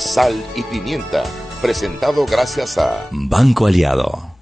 Sal y pimienta, presentado gracias a Banco Aliado.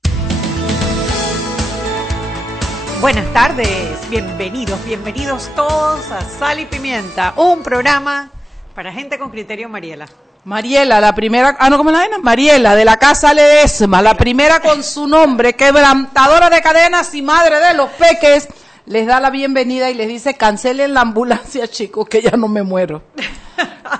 Buenas tardes, bienvenidos, bienvenidos todos a Sal y Pimienta, un programa para gente con criterio, Mariela. Mariela, la primera, ah, no, ¿cómo la ven? Mariela, de la Casa Ledesma, la primera con su nombre, quebrantadora de cadenas y madre de los peques, les da la bienvenida y les dice, cancelen la ambulancia, chicos, que ya no me muero.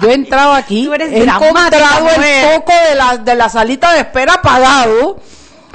Yo he entrado aquí, he encontrado el foco de la, de la salita de espera apagado,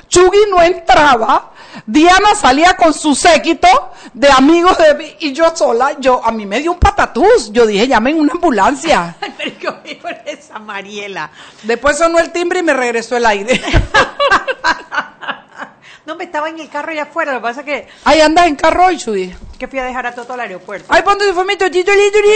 Chugui no entraba, Diana salía con su séquito de amigos de mí y yo sola, yo, a mí me dio un patatús, yo dije, llamen una ambulancia. Pero ¿qué por esa Mariela? Después sonó el timbre y me regresó el aire. No, me estaba en el carro allá afuera, lo que pasa es que, Ahí andas en carro hoy, Chudi. que fui a dejar a Toto al aeropuerto. Ay, ponte tu famito, chito, lito, lito.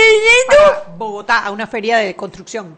Para Bogotá, a una feria de construcción.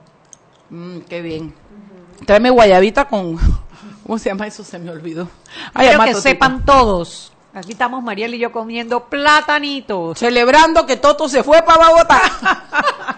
Mm, qué bien. Tráeme guayabita con... ¿Cómo se llama eso? Se me olvidó. Ay, Quiero que sepan todos. Aquí estamos Mariela y yo comiendo platanitos. Celebrando que Toto se fue para Bogotá.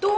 Tú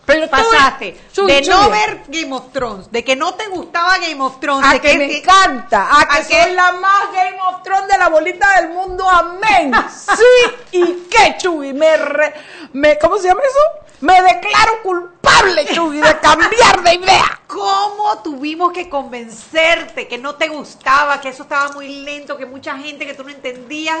Pero pasaste de no ver Game of Thrones, de que no te gustaba Game of Thrones, A de que me te- encanta, a que que- soy la más Game of Thrones de la bolita del mundo, amén. Sí, y qué Chuy, me, re- me, ¿cómo se llama eso? Me declaro culpable, Chuy, de cambiar de idea. ¿Cómo tuvimos que convencerte que no te gustaba, que eso estaba muy lento, que mucha gente que tú no entendías?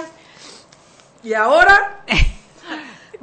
Y ahora,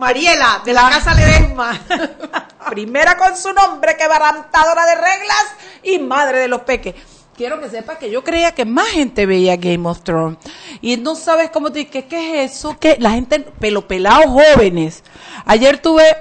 Mariela, de la Casa Ledesma. primera con su nombre, quebrantadora de reglas y madre de los peques. Quiero que sepas que yo creía que más gente veía Game of Thrones. Y no sabes cómo te ¿qué, qué es eso? que La gente, pelopelados jóvenes. Ayer tuve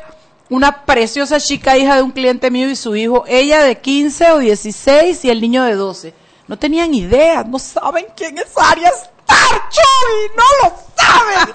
una preciosa chica, hija de un cliente mío y su hijo, ella de 15 o 16 y el niño de 12. No tenían idea, no saben quién es Arya Stark, Chuy, no lo saben.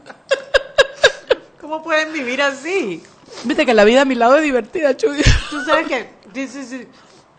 ¿Cómo pueden vivir así? Viste que la vida a mi lado es divertida, Chuy. Tú sabes que, sí, sí.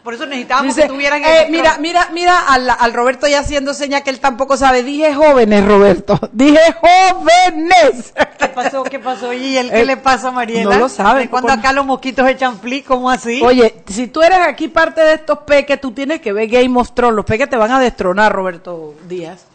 Por eso necesitábamos Dice, que tuvieran eh, mira, mira, mira al, al Roberto ya haciendo seña que él tampoco sabe. Dije jóvenes, Roberto. Dije jóvenes. ¿Qué pasó? ¿Qué pasó? ¿Y él qué Eh, le pasa a Mariela? no lo sabe, ¿De cuando acá los mosquitos echan flic? ¿Cómo así? Oye, si tú eres aquí parte de estos peques, tú tienes que ver Game of Thrones. Los peques te van a destronar, Roberto Díaz.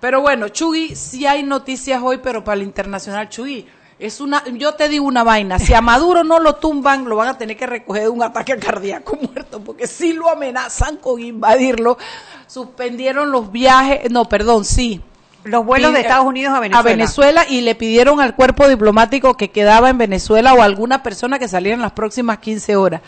Pero bueno, Chugui, sí hay noticias hoy, pero para el internacional, Chugui, es una, yo te digo una vaina, si a Maduro no lo tumban, lo van a tener que recoger de un ataque cardíaco muerto, porque si lo amenazan con invadirlo, suspendieron los viajes, no, perdón, sí, los vuelos de Estados Unidos a Venezuela. a Venezuela y le pidieron al cuerpo diplomático que quedaba en Venezuela o a alguna persona que saliera en las próximas 15 horas.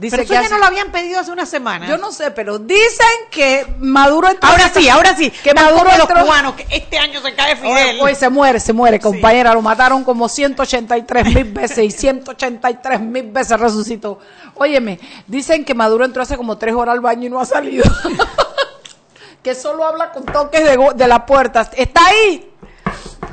Dice Pero eso que ya hace- no lo habían pedido hace una semana. Yo no sé, pero dicen que Maduro entró- Ahora sí, ahora sí. Que Maduro como los entró- cubanos, que este año se cae Hoy, Fidel. hoy se muere, se muere, compañera. Lo mataron como 183 mil veces y 183 mil veces resucitó. Óyeme, dicen que Maduro entró hace como tres horas al baño y no ha salido. que solo habla con toques de, de la puerta. Está ahí.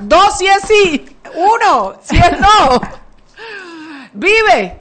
Dos si es sí. Uno si es no. Vive.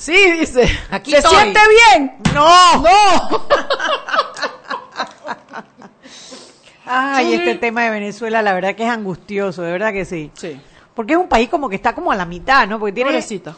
Sí, dice. Aquí ¿Se estoy. siente bien? No. No. Ay, Sí. este tema de Venezuela, la verdad que es angustioso, de verdad que sí. Sí. Porque es un país como que está como a la mitad, ¿no? Porque tienes, Pobrecita.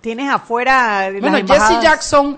tienes afuera Bueno, Jesse Jackson,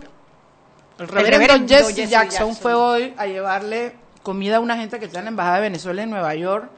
el reverendo, reverendo Jesse, Jesse Jackson, Jackson. fue hoy a llevarle comida a una gente que está en la embajada de Venezuela en Nueva York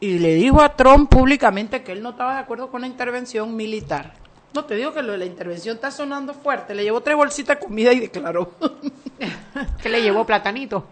y le dijo a Trump públicamente que él no estaba de acuerdo con la intervención militar. No te digo que lo de la intervención está sonando fuerte. Le llevó tres bolsitas de comida y declaró. que le llevó platanito.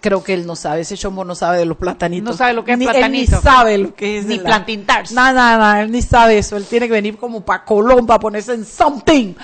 Creo que él no sabe, ese chombo no sabe de los platanitos. No sabe lo que es Ni- platanito. Él ni sabe lo que es. Ni la- plantintars. Nada, nada, él ni sabe eso. Él tiene que venir como para Colón para ponerse en something.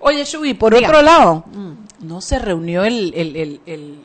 Oye, Shubi, por Diga. otro lado, no se reunió el, el, el, el,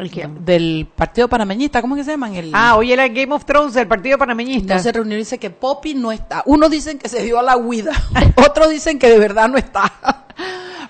¿El qué? del partido panameñista, ¿cómo es que se llaman? El, Ah, hoy era el Game of Thrones del Partido Panameñista. no se reunió y dice que Poppy no está. Unos dicen que se dio a la huida, otros dicen que de verdad no está.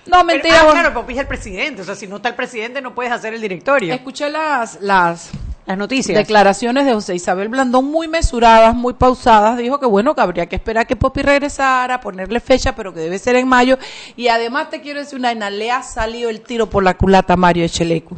no, Pero- mentira. ah, bueno. claro, Popi es el presidente. O sea, si no está el presidente, no puedes hacer el directorio. Escuché las, las Las noticias. declaraciones de José Isabel Blandón muy mesuradas, muy pausadas. Dijo que bueno, que habría que esperar que Poppy regresara, ponerle fecha, pero que debe ser en mayo. Y además te quiero decir una le ha salido el tiro por la culata Mario Echelecu.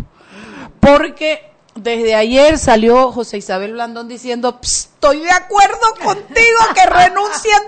Porque desde ayer salió José Isabel Blandón diciendo, "Ps, estoy de acuerdo contigo que renuncien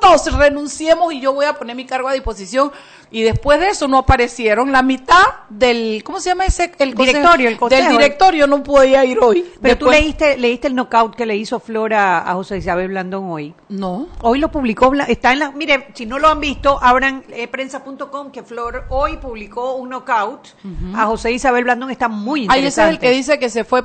todos, renunciemos y yo voy a poner mi cargo a disposición. Y después de eso no aparecieron la mitad del, ¿cómo se llama ese? El? Directorio, el consejo. Del directorio no podía ir hoy. Pero tú Después- leíste, leíste el knockout que le hizo Flora a José Isabel Blandón hoy. No. Hoy lo publicó, está en la, mire, si no lo han visto, abran eh, prensa.com que Flor hoy publicó un knockout a José Isabel Blandón, está muy Ay, ese es interesante. el que dice que se fue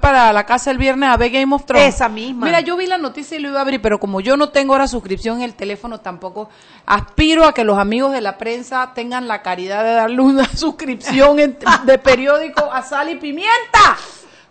para la casa el viernes a ver Game of Thrones. Esa misma. Mira, yo vi la noticia y lo iba a abrir, pero como yo no tengo ahora suscripción en el teléfono tampoco, aspiro a que los amigos de la prensa tengan la caridad de darle una suscripción de periódico a Sal y Pimienta.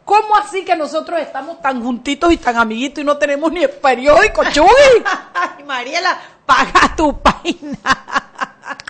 ¿Cómo así que nosotros estamos tan juntitos y tan amiguitos y no tenemos ni el periódico, Chuy? Ay, Mariela, paga tu página.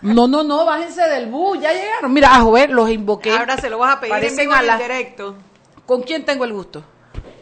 No, no, no, bájense del bus, ya llegaron. Mira, a ver, los invoqué. Ahora se lo vas a pedir en vivo a la- directo. ¿Con quién tengo el gusto?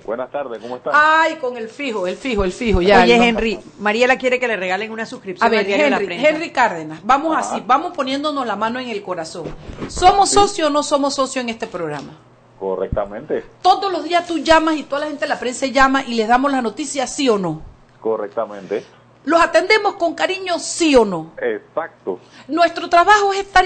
Buenas tardes, ¿cómo están? Ay, con el fijo, el fijo, el fijo, ya. Oye, Henry, Mariela quiere que le regalen una suscripción A ver, la Henry. Henry Cárdenas, vamos así, vamos poniéndonos la mano en el corazón. ¿Somos socios o no somos socios en este programa? Correctamente, Todos los días tú llamas y toda la gente de la prensa llama y les damos las noticias, sí o no. correctamente, ¿Los atendemos con cariño, sí o no? exacto, Nuestro trabajo es estar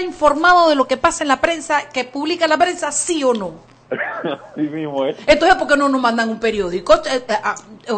informado de lo que pasa en la prensa, que publica la prensa, sí o no. mismo es, Entonces, ¿por qué no nos mandan un periódico? Eh, eh, ah,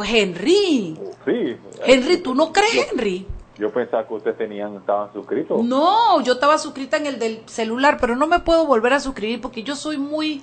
Henry, sí. Henry, ¿tú no crees, Henry? Yo pensaba que ustedes tenían, estaban suscritos. No, yo estaba suscrita en el del celular, pero no me puedo volver a suscribir porque yo soy muy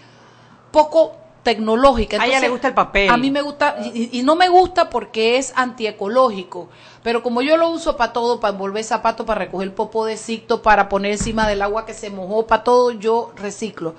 poco tecnológica. A ella le gusta el papel. A mí me gusta, y, y no me gusta porque es antiecológico. Pero como yo lo uso para todo, para envolver zapatos, para recoger el popo de cicto, para poner encima del agua que se mojó, para todo, yo reciclo.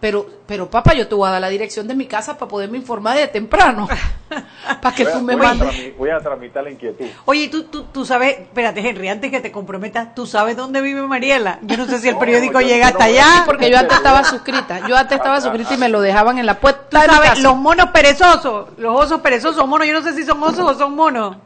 Pero, pero papá, yo te voy a dar la dirección de mi casa para poderme informar de temprano. para que voy, a, tú me voy a mandes. trami- voy a tramitar la inquietud. Oye, tú, tú, tú sabes, espérate, Henry, antes que te comprometas, ¿tú sabes dónde vive Mariela? Yo no sé si el periódico yo- llega hasta no a allá. Porque yo antes estaba suscrita. Yo antes estaba suscrita y me lo dejaban en la Tú puerta mi sabes, los monos perezosos, los osos perezosos, monos, yo no sé si son osos o son monos.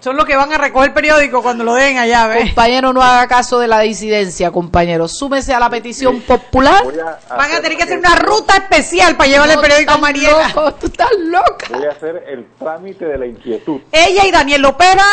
Son los que van a recoger el periódico cuando lo den allá, ¿ves? Compañero, no haga caso de la disidencia, compañero. Súmese a la petición popular. A Van a tener que hacer el- una ruta especial para llevarle el No, periódico tú a Mariela. loco, tú estás loca. Voy a hacer el trámite de la inquietud. Ella y Daniel Lopera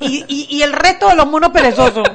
y, y, y el resto de los monos perezosos.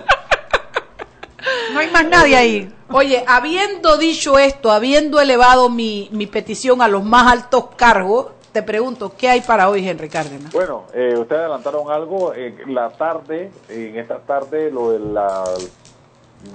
No hay más nadie ahí. Oye, habiendo dicho esto, habiendo elevado mi, mi petición a los más altos cargos, te pregunto, ¿qué hay para hoy, Henry Cárdenas? Bueno, eh, ustedes adelantaron algo en la tarde, en esta tarde, lo del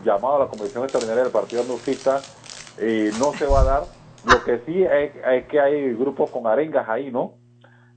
llamado a la Convención Extraordinaria del Partido Anducista eh, no se va a dar. Lo que sí es, es que hay grupos con arengas ahí, ¿no?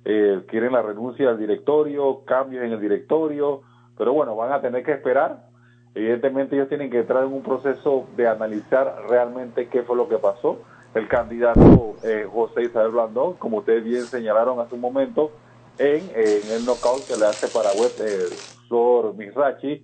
Eh, quieren la renuncia del directorio, cambios en el directorio, pero bueno, van a tener que esperar. Evidentemente ellos tienen que entrar en un proceso de analizar realmente qué fue lo que pasó. El candidato eh, José Isabel Blandón, como ustedes bien señalaron hace un momento, en, el knockout que le hace para web eh, Sor Mirachi, eh,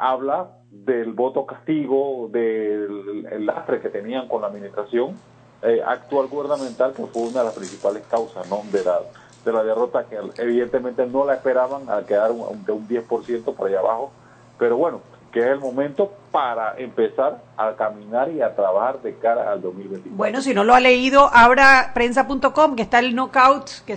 habla del voto castigo, del el lastre que tenían con la administración eh, actual gubernamental, que fue una de las principales causas ¿no? de, la, de la derrota, que evidentemente no la esperaban al quedar un, un 10% por allá abajo. Pero bueno, que es el momento para empezar a caminar y a trabajar de cara al 2024. Bueno, si no lo ha leído, abra prensa.com, que está el knockout que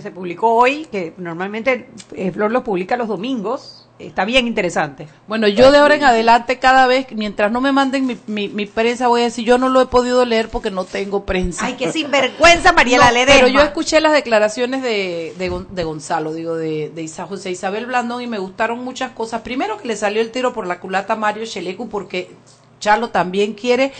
se publicó hoy, que normalmente eh, Flor lo publica los domingos. Está bien interesante. Bueno, yo de ahora en adelante, cada vez, mientras no me manden mi, mi, mi prensa, voy a decir, yo no lo he podido leer porque no tengo prensa. Ay, qué sinvergüenza, Mariela No, Ledesma. pero yo escuché las declaraciones de, de, de Gonzalo, digo, de, de Isa, José Isabel Blandón y me gustaron muchas cosas. Primero que le salió el tiro por la culata a Mario Chelecu porque Charlo también quiere,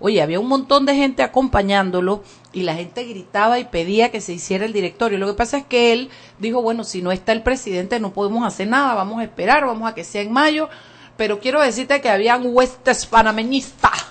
oye, había un montón de gente acompañándolo y la gente gritaba y pedía que se hiciera el directorio. Lo que pasa es que él dijo, bueno, si no está el presidente no podemos hacer nada, vamos a esperar, vamos a que sea en mayo, pero quiero decirte que habían huestes panameñistas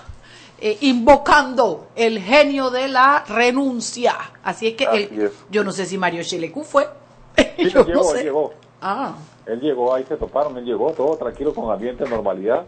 eh, invocando el genio de la renuncia. Así es que Así él- es. yo no sé si Mario Chelecu fue. Sí, Yo él llegó, no él llegó. Ah, Él llegó, ahí se toparon, él llegó todo tranquilo con ambiente de normalidad.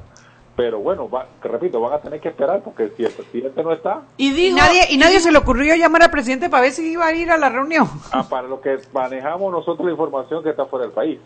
Pero bueno, va- que repito, van a tener que esperar porque si el presidente no está, y Y dijo, nadie, y nadie se le ocurrió llamar al presidente para ver si iba a ir a la reunión. ah, para lo que manejamos nosotros la información que está fuera del país.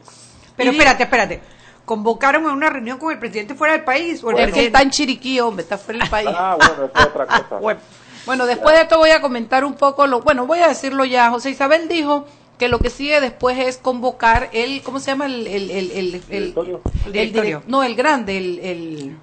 Pero Y- espérate, espérate. ¿Convocaron a una reunión con el presidente fuera del país? ¿O el es que él presidente- está en Chiriquí, hombre, está fuera del país. Ah, bueno, es otra cosa. Bueno, Bueno, después de esto voy a comentar un poco lo, bueno, voy a decirlo ya. José Isabel dijo que lo que sigue después es convocar el, ¿cómo se llama? El, el, el, el, el- ¿Directorio? El directorio. no, el grande, el, el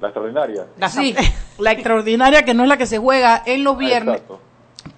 La extraordinaria. la sí, la extraordinaria que no es la que se juega en los viernes. Exacto.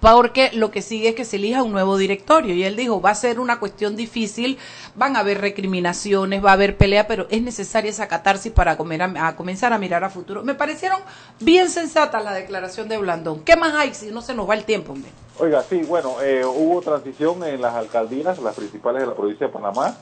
Porque lo que sigue es que se elija un nuevo directorio. Y él dijo, va a ser una cuestión difícil, van a haber recriminaciones, va a haber pelea, pero es necesaria esa catarsis para comer a, comenzar a mirar a futuro. Me parecieron bien sensatas la declaración de Blandón. ¿Qué más hay si no se nos va el tiempo, hombre? Oiga, sí, bueno, eh, hubo transición en las alcaldías, las principales de la provincia de Panamá,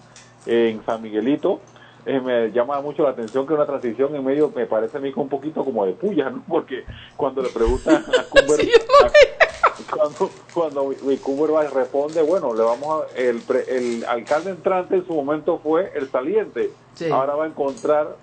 en San Miguelito. Eh, me llama mucho la atención que una transición en medio me parece a mí un poquito como de puya, ¿no? Porque cuando le preguntan a Cumber, Sí, a- cuando, cuando mi- mi Cumber va y responde, bueno, le vamos a, el, el alcalde entrante en su momento fue el saliente. Sí. Ahora va a encontrar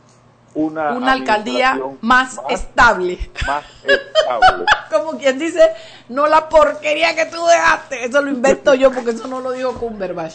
una, Una alcaldía administración más estable. más estable. Como quien dice, no la porquería que tú dejaste. Eso lo invento yo porque eso no lo dijo Cumberbatch.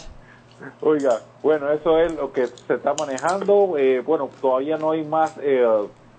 Oiga, bueno, eso es lo que se está manejando. Eh, bueno, todavía no hay más eh,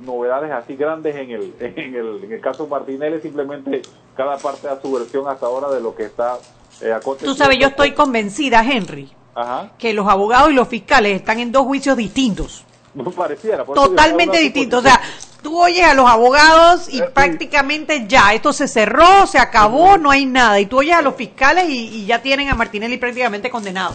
novedades así grandes en el, en el, en el caso Martinelli. Simplemente cada parte da su versión hasta ahora de lo que está eh, aconteciendo. tú sabes, yo estoy convencida, Henry, Ajá, que los abogados y los fiscales están en dos juicios distintos. no pareciera. Totalmente distintos. O sea, tú oyes a los abogados y Sí. prácticamente ya, esto se cerró, se acabó, no hay nada. Y tú oyes a los fiscales y, y ya tienen a Martinelli prácticamente condenado.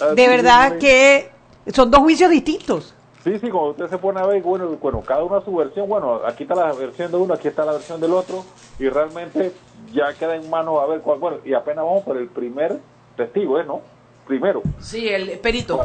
Así De verdad que son dos juicios distintos. Sí, sí, cuando usted se pone a ver, bueno, bueno, cada uno a su versión, bueno, aquí está la versión de uno, aquí está la versión del otro, y realmente ya queda en manos a ver cuál, bueno, y apenas vamos por el primer testigo, ¿eh? ¿No? Primero, Sí, el perito.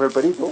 el perito.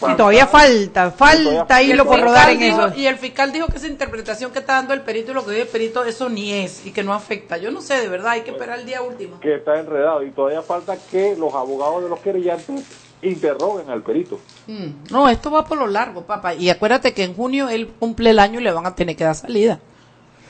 Y todavía falta, falta todavía hilo por rodar en eso. Y el fiscal dijo que esa interpretación que está dando el perito y lo que dice el perito, eso ni es y que no afecta. Yo no sé, de verdad, hay que esperar el día último. que está enredado y todavía falta que los abogados de los querellantes interroguen al perito. Mm, No, esto va por lo largo, papá. Y acuérdate que en junio él cumple el año y le van a tener que dar salida.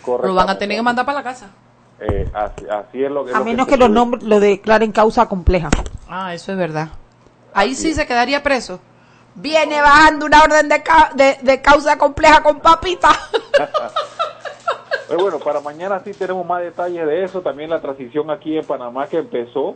Lo van a tener que mandar para la casa. Eh, así, así es lo que A lo menos que los puede- nombres lo declaren causa compleja. Ah, eso es verdad. Ahí sí se quedaría preso. Viene bajando una orden de, ca- de, de causa compleja con papita. Eh, bueno, para mañana sí tenemos más detalles de eso. También la transición aquí en Panamá que empezó.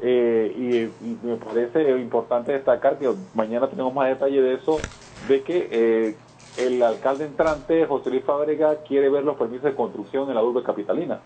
eh, y, y me parece importante destacar que mañana tenemos más detalles de eso. De que eh, el alcalde entrante, José Luis Fábrega, quiere ver los permisos de construcción en la urbe capitalina.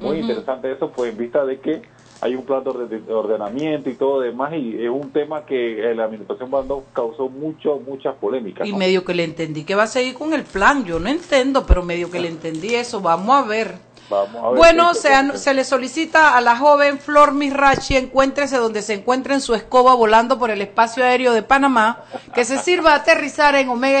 Muy interesante eso, pues en vista de que hay un plan de orde- de ordenamiento y todo demás, y es un tema que la administración Bando causó mucho, muchas polémicas. Y medio que le entendí que va a seguir con el plan. Yo no entiendo, pero medio que le entendí eso. Vamos a ver. Vamos a ver Bueno, se, se le solicita a la joven Flor Misrachi, encuéntrese donde se encuentre en su escoba volando por el espacio aéreo de Panamá, que se sirva a aterrizar en Omega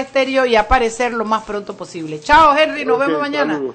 Estéreo y aparecer lo más pronto posible. Chao, Henry, nos vemos mañana. saludos.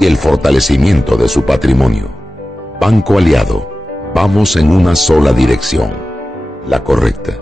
y el fortalecimiento de su patrimonio. Banco Aliado, vamos en una sola dirección, la correcta.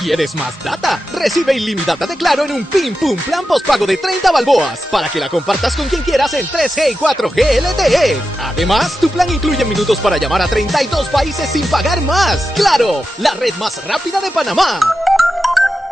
¿Quieres más data? Recibe ilimitada de Claro en un Pim Pum Plan postpago de 30 balboas para que la compartas con quien quieras en 3G y 4G LTE. Además, tu plan incluye minutos para llamar a 32 países sin pagar más. ¡Claro! La red más rápida de Panamá.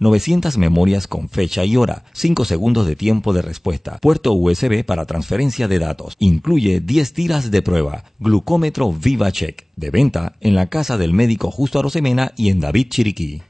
900 memorias con fecha y hora, 5 segundos de tiempo de respuesta, puerto USB para transferencia de datos. Incluye 10 tiras de prueba. Glucómetro VivaCheck. De venta en la casa del médico Justo Arosemena y en David Chiriquí.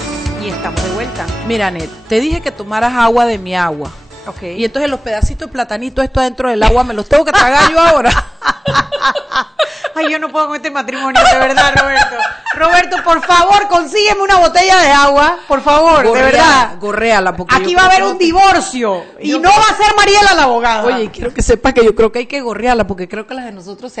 Y estamos de vuelta. Mira, Net, te dije que tomaras agua de mi agua. Ok. Y entonces los pedacitos de platanito, esto adentro del agua, me los tengo que tragar yo ahora. Ay, yo no puedo con este matrimonio, de verdad, Roberto. Roberto, por favor, consígueme una botella de agua, por favor, de verdad. Gorréala, porque Aquí va a haber un que- divorcio y Yo no creo- va a ser Mariela la abogada. Oye, quiero que sepas que yo creo que hay que gorrearla porque creo que las de nosotros se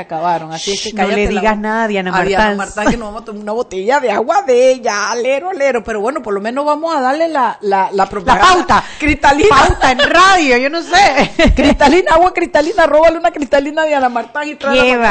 acabaron. Así es que Shh, no le la digas boca. nada a Diana A Diana Martán. Martán que nos vamos a tomar una botella de agua de ella, alero, alero. Pero bueno, por lo menos vamos a darle la, la, la la pauta. Cristalina. Pauta en radio, yo no sé. Cristalina, agua cristalina, róbale una cristalina a Diana Martán y tráela Qué acá.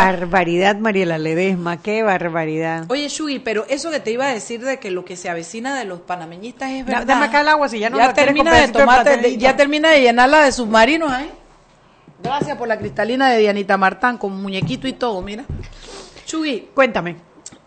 Barbaridad, Mariela Ledesma, qué barbaridad. Oye, Shugi, pero eso que te iba a decir de que lo que se avecina de los panameñistas es Da- verdad. dame acá el agua, si ya no la quieres termina de ya termina de llenarla de submarinos ahí. Gracias por la cristalina de Dianita Martán con muñequito y todo, mira. Shugi, Cuéntame.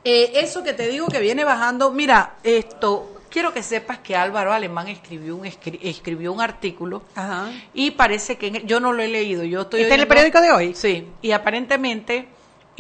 eh, eso que te digo que viene bajando, mira, esto, quiero que sepas que Álvaro Alemán escribió un escri- escribió un artículo Ajá. y parece que en- yo no lo he leído, yo estoy ¿Está en el periódico de hoy? Sí, y aparentemente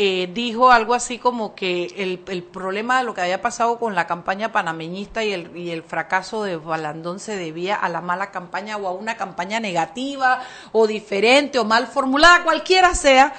eh, dijo algo así como que el, el problema de lo que había pasado con la campaña panameñista y el, y el fracaso de Balandón se debía a la mala campaña o a una campaña negativa o diferente o mal formulada, cualquiera sea.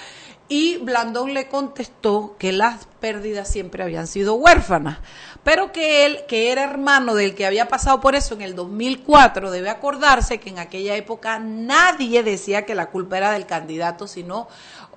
Y Blandón le contestó que las pérdidas siempre habían sido huérfanas, pero que él, que era hermano del que había pasado por eso en el 2004, debe acordarse que en aquella época nadie decía que la culpa era del candidato, sino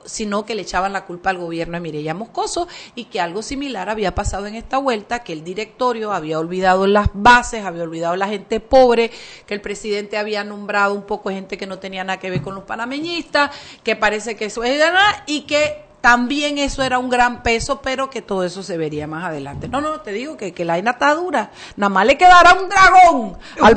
sino que le echaban la culpa al gobierno de Mireya Moscoso y que algo similar había pasado en esta vuelta, que el directorio había olvidado las bases, había olvidado la gente pobre, que el presidente había nombrado un poco gente que no tenía nada que ver con los panameñistas, que parece que eso es nada y que también eso era un gran peso, pero que todo eso se vería más adelante. No, no, te digo que, que la vaina está dura. Nada más le quedará un dragón al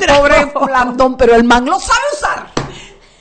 pobre Blandón, pero el man lo sabe usar.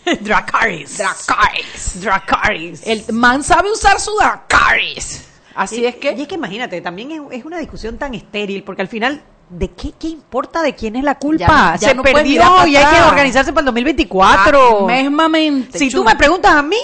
Dracaris. Dracaris. Dracaris. El man sabe usar su Dracaris. Así Y- es que. Y es que imagínate, también es, es una discusión tan estéril, porque al final, ¿de qué, qué importa de quién es la culpa? Ya- ya Se no perdió y hay que organizarse para el 2024. Ah, mesmamente, Si tú me preguntas a mí,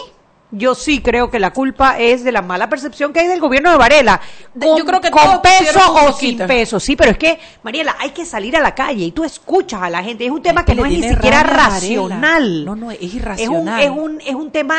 yo sí creo que la culpa es de la mala percepción que hay del gobierno de Varela. Con, yo creo que con peso o sin peso. Sí, pero es que, Mariela, hay que salir a la calle y tú escuchas a la gente. Es un tema que no es ni siquiera racional. No, no, es Es un, irracional. es un, es un tema,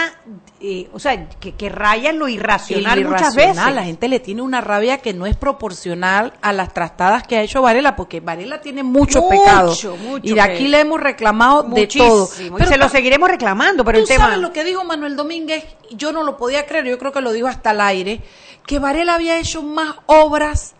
eh, o sea, que, que raya en lo irracional muchas irracional, veces. La gente le tiene una rabia que no es proporcional a las trastadas que ha hecho Varela, porque Varela tiene mucho, Mucho, pecado. mucho y de aquí le hemos reclamado de todo. Muchísimo. y se lo seguiremos reclamando, pero Tú el tema... sabes lo que dijo Manuel Domínguez, yo no lo podía creer, yo creo que lo dijo hasta al aire, que Varela había hecho más obras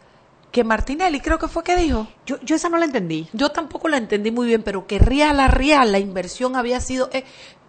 que Martinelli, creo que fue que dijo. Yo, yo esa no la entendí. Yo tampoco la entendí muy bien, pero que real a real la inversión había sido... eh,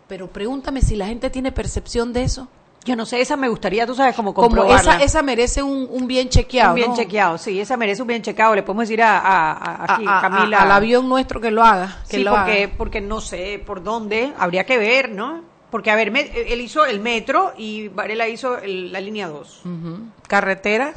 pero pregúntame si la gente tiene percepción de eso. Yo no sé, esa me gustaría, tú sabes, como Como comprobarla. esa, esa merece un, un bien chequeado. Un bien ¿no? chequeado, sí, esa merece un bien chequeado. Le podemos decir a, a- a- aquí, A- a- Camila. al avión nuestro que lo haga. Que sí, lo porque, haga. porque no sé por dónde, habría que ver, ¿no? Porque, a ver, me- él hizo el metro y Varela hizo el- la línea 2. Ujú. Carretera,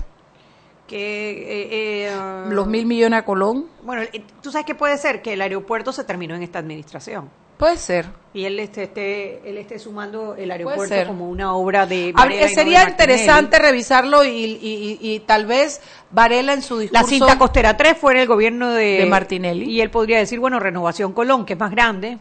Que, eh, eh, ah, los mil millones a Colón. Bueno, eh, tú sabes que puede ser que el aeropuerto se terminó en esta administración. Puede ser. Y él esté, esté- él esté sumando el aeropuerto como una obra de. Habría- Varela y no de sería interesante revisarlo y, y- y- y tal vez Varela en su discurso... La cinta costera 3 fue en el gobierno de, De Martinelli. Y él podría decir, bueno, Renovación Colón, que es más grande.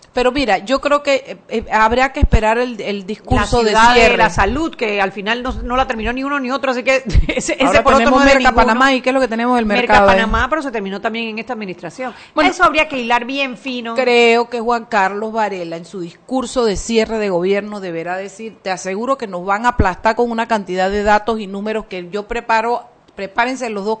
Pero mira, yo creo que eh, eh, habría que esperar el, el La discurso de cierre. de la salud, que al final no, no la terminó ni uno ni otro, así que ese, ese por otro no Merca. Panamá y qué es lo que tenemos Merca mercado. eh? Panamá, pero se terminó también en esta administración. Bueno, Eso habría que hilar bien fino. Creo que Juan Carlos Varela en su discurso de cierre de gobierno deberá decir, te aseguro que nos van a aplastar con una cantidad de datos y números que yo preparo, prepárense los dos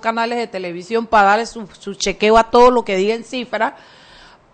canales de televisión para darle su, su chequeo a todo lo que diga en cifra,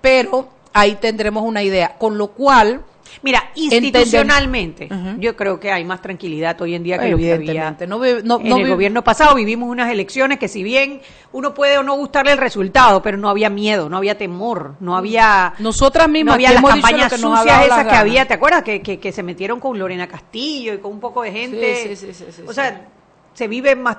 pero ahí tendremos una idea. Con lo cual, Mira, institucionalmente, yo creo que hay más tranquilidad hoy en día que lo que había evidentemente, no, en no el gobierno pasado. Vivimos unas elecciones que si bien uno puede o no gustarle el resultado, pero no había miedo, no había temor, no había... Nosotras mismas no había las campañas que sucias esas que había, ¿te acuerdas? Que, que, que se metieron con Lorena Castillo y con un poco de gente. Sí, sí, sí, o sea, se vive más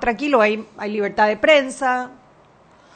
tranquilo, hay, hay libertad de prensa.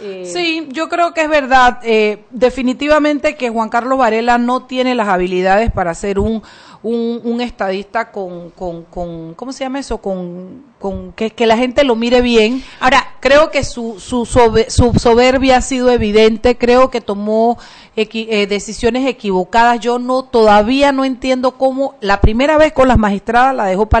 Eh, Sí, yo creo que es verdad. Eh, definitivamente que Juan Carlos Varela no tiene las habilidades para ser un, un, un estadista con, con, con, ¿cómo se llama eso? Con, con que, que la gente lo mire bien. Ahora, creo que su, su, sobe- su soberbia ha sido evidente. Creo que tomó equi- eh, decisiones equivocadas. Yo no, todavía no entiendo cómo la primera vez con las magistradas la dejó para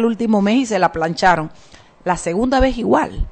el último mes y se la plancharon. La segunda vez igual.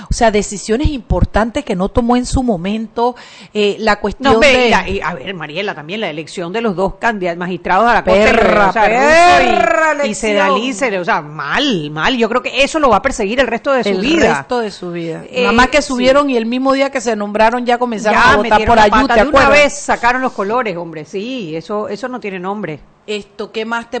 O sea, decisiones importantes que no tomó en su momento. eh, la cuestión No, de... y la- y, a ver, Mariela, también la elección de los dos candidatos magistrados a la Corte Perra, o sea, perra y, y elección. Sedalí, se- o sea, mal, mal. Yo creo que eso lo va a perseguir el resto de su el vida. resto de su vida. Eh, Nada más que sí. subieron y el mismo día que se nombraron ya comenzaron ya a votar por ayuda, pata ¿te de una vez sacaron los colores, hombre. Sí, eso, eso no tiene nombre. Esto, ¿qué más te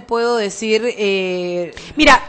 puedo decir? Eh, Mira,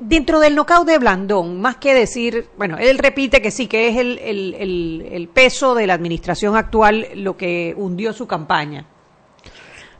dentro del knockout de Blandón, más que decir, bueno, él repite que sí, que es el, el- el- el peso de la administración actual lo que hundió su campaña.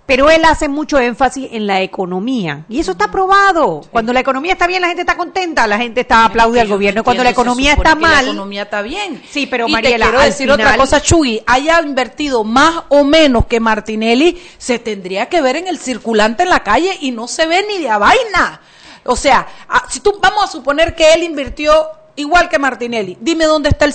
Pero él hace mucho énfasis en la economía. Y eso está probado. Cuando la economía está bien, la gente está contenta, la gente está aplaude al gobierno. no Cuando la economía está mal. La economía está bien. Sí, pero y Mariela, te quiero decir otra cosa, Chugui, haya invertido más o menos que Martinelli, se tendría que ver en el circulante en la calle y no se ve ni de a vaina. O sea, si tú vamos a suponer que él invirtió igual que Martinelli, dime dónde está el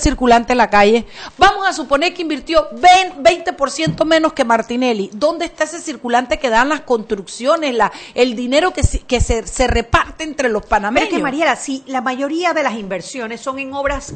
circulante en la calle. Vamos a suponer que invirtió 20%, 20% menos que Martinelli. ¿Dónde está ese circulante que dan las construcciones, la, el dinero que, se- que se, se reparte entre los Pero panameños? es que, Mariela, si la mayoría de las inversiones son en obras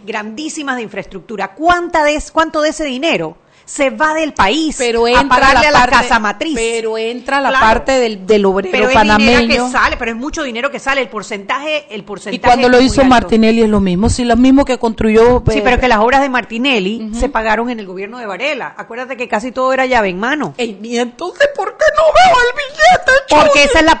grandísimas de infraestructura, ¿cuánta de, ¿cuánto de ese dinero se va del país pero a entra pagarle la a la parte, casa matriz? Pero entra la Claro. parte del, del obrero pero es panameño. dinero que sale, pero es mucho dinero que sale. El porcentaje, el porcentaje. y cuando lo hizo. Martinelli es lo mismo, si lo mismo que construyó. Sí, eh, pero que las obras de Martinelli se pagaron en el gobierno de Varela. Acuérdate que casi todo era llave en mano. Y entonces, ¿por qué no veo el billete, Porque esa es la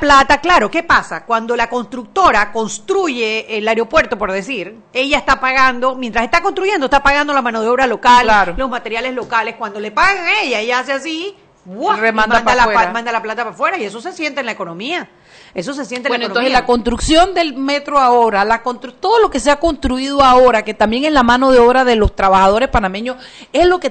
plata, claro. ¿Qué pasa? Cuando la constructora construye el aeropuerto, por decir, ella está pagando, mientras está construyendo, está pagando la mano de obra local, Claro. los materiales locales. Cuando le pagan a ella, ella hace así, ¡buah! y Remanda manda, la, manda la plata para afuera y eso se siente en la economía. Eso se siente Bueno, en la entonces la construcción del metro ahora, la constru- todo lo que se ha construido ahora, que también es la mano de obra de los trabajadores panameños, es lo que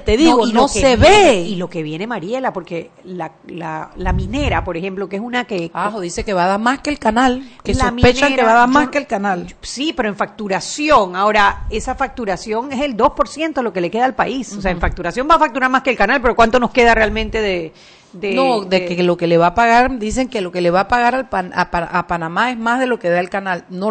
te digo, y no, lo que se viene- ve. Y lo que viene, Mariela, porque la, la, la minera, por ejemplo, que es una que... Ajo dice que va a dar más que el canal, que La sospechan minera, que va a dar yo- más que el canal. Sí, pero en facturación. Ahora, esa facturación es el 2% lo que le queda al país. O sea, en facturación va a facturar más que el canal, pero ¿cuánto nos queda realmente de... de- no, de, que lo que le va a pagar, dicen que lo que le va a pagar al Pan- a, Pa- a Panamá es más de lo que da el canal. No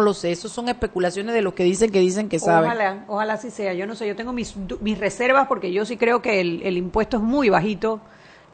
lo sé, eso son especulaciones de los que dicen que dicen que saben. Ojalá, ojalá así sea. Yo no sé, yo tengo mis, mis reservas porque yo sí creo que el, el impuesto es muy bajito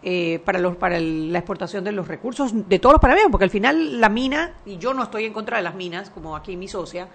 eh, para los para el- la exportación de los recursos de todos los panameños, porque al final la mina, y yo no estoy en contra de las minas, como aquí mi socia.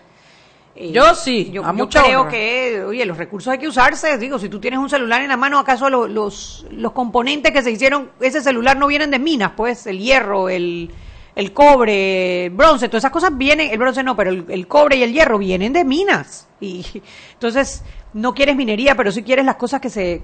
Eh, Yo sí, yo, a yo creo honra. que, oye, los recursos hay que usarse. Digo, si tú tienes un celular en la mano, ¿acaso lo- los, los componentes que se hicieron, ese celular no vienen de minas? Pues el hierro, el, el cobre, el bronce, todas esas cosas vienen, el bronce no, pero el, el cobre y el hierro vienen de minas. Y entonces, no quieres minería, pero sí quieres las cosas que se,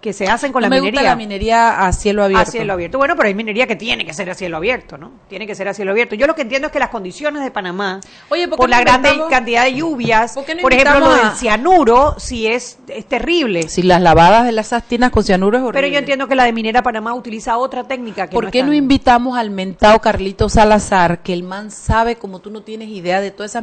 que se hacen con No la me minería. gusta la minería a cielo abierto. A cielo abierto. Bueno, pero hay minería que tiene que ser a cielo abierto, ¿no? Tiene que ser a cielo abierto. Yo lo que entiendo es que las condiciones de Panamá, Oye, ¿por qué por no la grande cantidad de lluvias, ¿Por qué no por ejemplo, lo del cianuro, sí es, es terrible. Si las lavadas de las sastinas con cianuro es horrible. Pero yo entiendo que la de Minera Panamá utiliza otra técnica que ¿Por no qué no invitamos al mentado Carlito Salazar, que el man sabe como tú no tienes idea de todas esas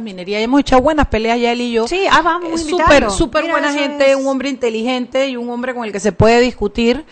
minerías? Hemos echado buenas peleas ya él y yo. Sí, ah, vamos invitarlo. súper, súper buena gente, es- un hombre inteligente y un hombre con el que se puede discutir.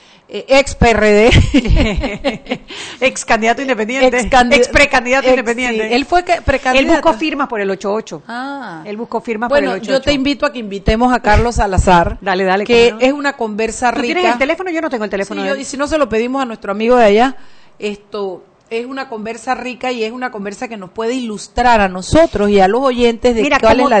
eh, ex PRD. ex candidato independiente. Ex ex precandidato ex- independiente. sí, él fue precandidato. Él buscó firmas por el 88. Ah. Él buscó firmas Bueno, por el 88. yo te invito a que invitemos a Carlos Salazar. Dale, dale, Que no. es una conversa ¿Tú rica. tienes el teléfono? Yo no tengo el teléfono. Sí, de yo- él. y si no se lo pedimos a nuestro amigo de allá, esto es una conversa rica y es una conversa que nos puede ilustrar a nosotros y a los oyentes de Mira, cuál como, es la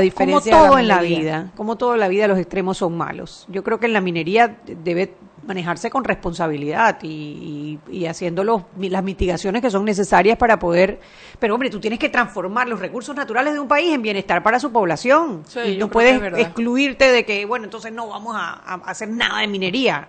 diferencia. como de todo en la vida, como todo en la vida, los extremos son malos. Yo creo que en la minería debe manejarse con responsabilidad y, y- y haciendo los- las mitigaciones que son necesarias para poder... Pero hombre, tú tienes que transformar los recursos naturales de un país en bienestar para su población. Sí, y yo no puedes excluirte de que, bueno, entonces no vamos a, a hacer nada de minería.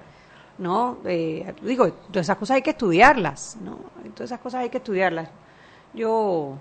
¿No? Eh, digo, todas esas cosas hay que estudiarlas, ¿no? Todas esas cosas hay que estudiarlas. Yo...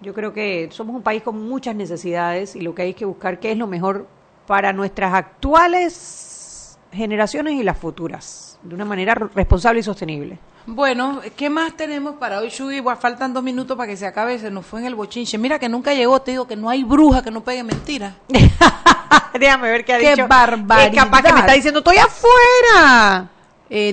Yo creo que somos un país con muchas necesidades y lo que hay que buscar qué es lo mejor para nuestras actuales generaciones y las futuras, de una manera responsable y sostenible. Bueno, ¿qué más tenemos para hoy, Shugi? Faltan dos minutos para que se acabe, se nos fue en el bochinche. Mira que nunca llegó, te digo que no hay bruja que no pegue mentiras. Déjame ver qué ha ¡Qué dicho. barbaridad! Es capaz que me está diciendo, estoy afuera. Eh,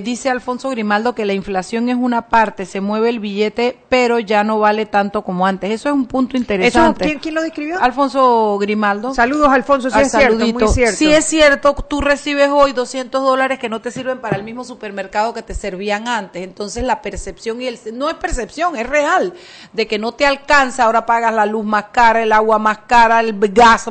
dice Alfonso Grimaldo que la inflación es una parte, se mueve el billete, pero ya no vale tanto como antes. Eso es un punto Eso, interesante. ¿quién, quién lo describió? Alfonso Grimaldo. Saludos, Alfonso. Sí Al es cierto, muy cierto. Sí es cierto, tú recibes hoy 200 dólares que no te sirven para el mismo supermercado que te servían antes. Entonces la percepción y el no es percepción, es real de que no te alcanza. Ahora pagas la luz más cara, el agua más cara, el gas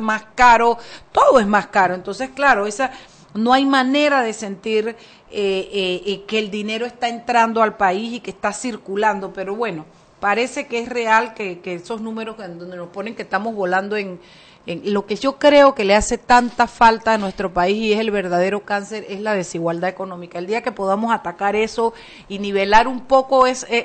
más caro, todo es más caro. Entonces, claro, esa no hay manera de sentir eh, eh, eh, que el dinero está entrando al país y que está circulando. Pero bueno, parece que es real que, que esos números donde nos ponen que estamos volando en, en lo que yo creo que le hace tanta falta a nuestro país y es el verdadero cáncer es la desigualdad económica. El día que podamos atacar eso y nivelar un poco es eh,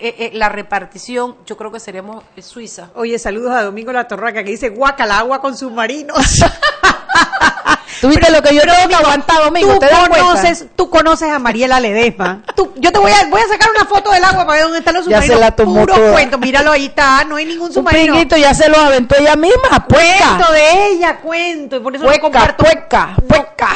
eh, eh, la repartición, yo creo que seremos Suiza. Oye, saludos a Domingo La Torraca que dice guacala agua con submarinos. ¿Tuviste lo que yo tengo que aguantar, Domingo? Tú ¿Te das cuenta? conoces, tú conoces a Mariela Ledesma. Tú- yo te voy a, voy a sacar una foto del agua para ver dónde están los Ya se submarinos. la tomó Puro toda. cuento, míralo ahí está, no hay ningún Un submarino. pinguito ya se lo aventó ella misma, puerca. Cuento de ella, cuento. Y por eso no Pueca, comparto, pueca, no pueca.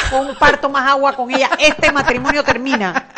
comparto más agua con ella. Este matrimonio termina.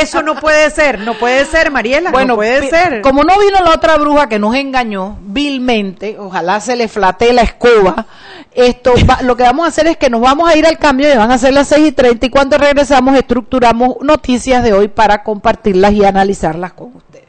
Eso no puede ser, no puede ser, Mariela. Bueno, no puede ser. como no vino la otra bruja que nos engañó vilmente, ojalá se le flatee la escoba, esto va- lo que vamos a hacer es que nos vamos a ir al cambio y van a ser las 6 y 30 y cuando regresamos estructuramos noticias de hoy para compartirlas y analizarlas con ustedes.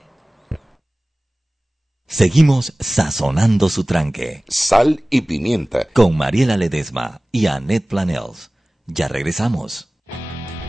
Seguimos sazonando su tranque. Sal y pimienta. Con Mariela Ledesma y Annette Planels. Ya regresamos.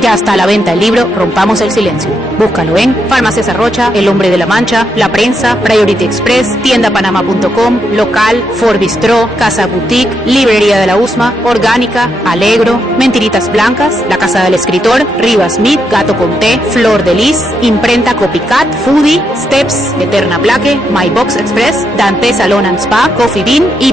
Ya está a la venta el libro Rompamos el Silencio. Búscalo en Farmacia Arrocha, El Hombre de la Mancha, La Prensa, Priority Express, tiendapanama.com, Local, Forbistro, Casa Boutique, Librería de la Usma, Orgánica, Alegro, Mentiritas Blancas, La Casa del Escritor, Rivas Smith, Gato Conté, Flor de Lis, Imprenta Copycat, Foodie, Steps, Eterna Plaque, My Box Express, Dante Salon and Spa, Coffee Bean y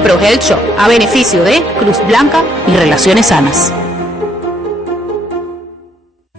Pro Health Shop, a beneficio de Cruz Blanca y Relaciones Sanas.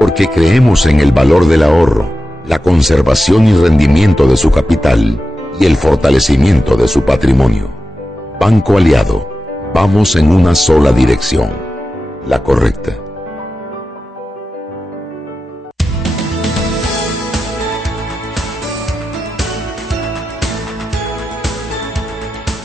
porque creemos en el valor del ahorro, la conservación y rendimiento de su capital y el fortalecimiento de su patrimonio. Banco Aliado, vamos en una sola dirección, la correcta.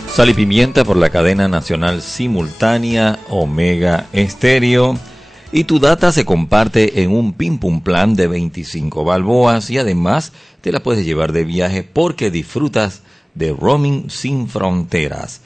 Sal y pimienta por la cadena nacional simultánea Omega Estéreo. Y tu data se comparte en un Pim Pum Plan de 25 balboas y además te la puedes llevar de viaje porque disfrutas de roaming sin fronteras.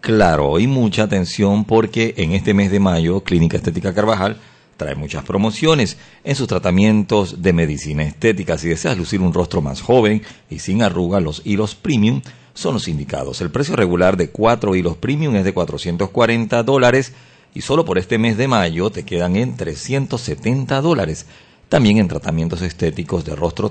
Claro, y mucha atención porque en este mes de mayo Clínica Estética Carvajal trae muchas promociones en sus tratamientos de medicina estética. Si deseas lucir un rostro más joven y sin arrugas, los hilos premium son los indicados. El precio regular de cuatro hilos premium es de 440 dólares y solo por este mes de mayo te quedan en 370 dólares. También en tratamientos estéticos de rostro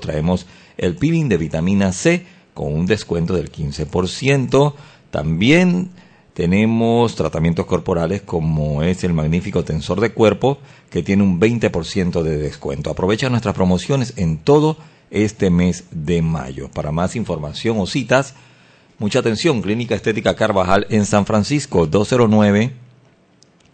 traemos el peeling de vitamina C con un descuento del 15%. También tenemos tratamientos corporales como es el magnífico tensor de cuerpo que tiene un 20% de descuento. Aprovecha nuestras promociones en todo este mes de mayo. Para más información o citas, mucha atención, Clínica Estética Carvajal en San Francisco 209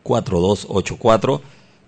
4284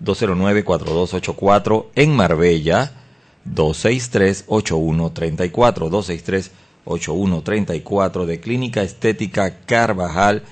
209-4284 en Marbella 263-8134 263-8134 de Clínica Estética Carvajal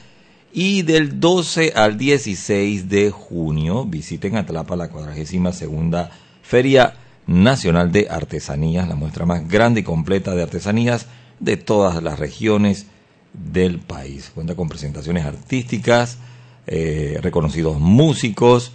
y del 12 al 16 de junio visiten Atlapa la 42 segunda Feria Nacional de Artesanías, la muestra más grande y completa de artesanías de todas las regiones del país. Cuenta con presentaciones artísticas, eh, reconocidos músicos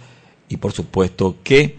y por supuesto que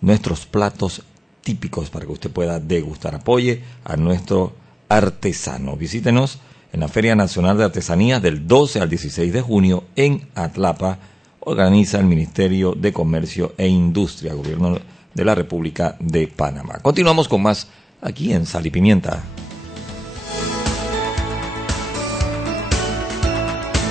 nuestros platos típicos para que usted pueda degustar. Apoye a nuestro artesano. Visítenos en la Feria Nacional de Artesanías del 12 al 16 de junio en Atlapa. Organiza el Ministerio de Comercio e Industria, Gobierno de la República de Panamá. Continuamos con más aquí en Sal y Pimienta.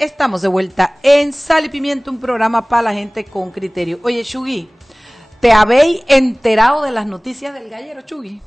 Estamos de vuelta en Sal y Pimiento, un programa para la gente con criterio. Oye, Chugui, ¿te habéis enterado de las noticias del gallero, Chugui?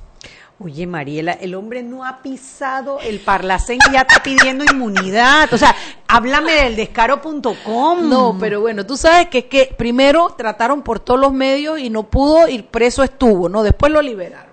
Oye, Mariela, el hombre no ha pisado el parlacén y ya está pidiendo inmunidad. O sea, háblame del descaro.com. No, pero bueno, tú sabes que, que primero trataron por todos los medios y no pudo y preso estuvo, ¿no? Después lo liberaron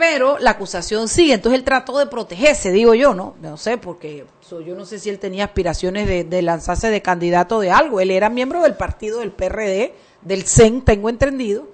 pero la acusación sigue. Entonces él trató de protegerse, digo yo, ¿no? No sé, porque yo no sé si él tenía aspiraciones de, lanzarse de candidato de algo. Él era miembro del partido del PRD, del CEN, tengo entendido.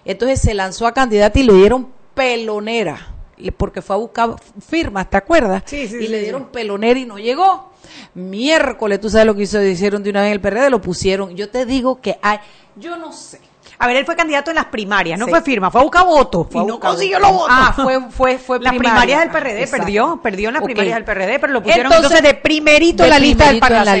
Entonces se lanzó a candidato y le dieron pelonera, porque fue a buscar firmas, ¿te acuerdas? Sí, sí. Y le dieron pelonera y no llegó. Miércoles, tú sabes lo que hizo, hicieron de una vez en el PRD, lo pusieron. Yo te digo que hay, yo no sé. A ver, él fue candidato en las primarias, no Sí. fue firma, fue a buscar votos. Y no consiguió los votos. Ah, fue, fue, fue las primaria. primarias del PRD Exacto. perdió, perdió en las primarias del PRD, pero lo pusieron entonces, de primerito en la lista del primerito en la Parlacén.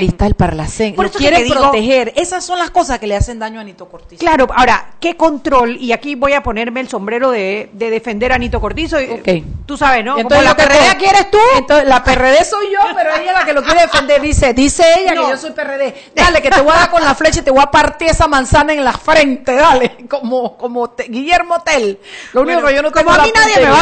lista del Parlacén. Por Lo quieren digo- proteger. Esas son las cosas que le hacen daño a Nito Cortizo. Claro, ahora, ¿qué control? Y aquí voy a ponerme el sombrero de, de defender a Nito Cortizo. y- Ok. Tú sabes, ¿no? Como Entonces la PRD tú- quieres tú. Entonces la PRD soy yo, pero ella es la que lo quiere defender. Dice, dice ella No. que yo soy PRD. Dale, que te voy a dar con la flecha y te voy a partir esa manzana en la frente, Como, como te- Guillermo Tell. Lo único Bueno, que yo no tengo como a mí nadie me va a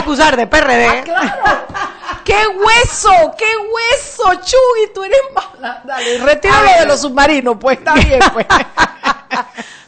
acusar de PRD. Ah, claro. ¡Qué hueso! ¡Qué hueso, Chugui! Tú eres mala. Dale, retíralo de los submarinos, pues está bien, pues.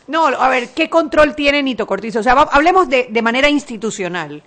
No, a ver, ¿qué control tiene Nito Cortizo? O sea, va- hablemos de, de manera institucional.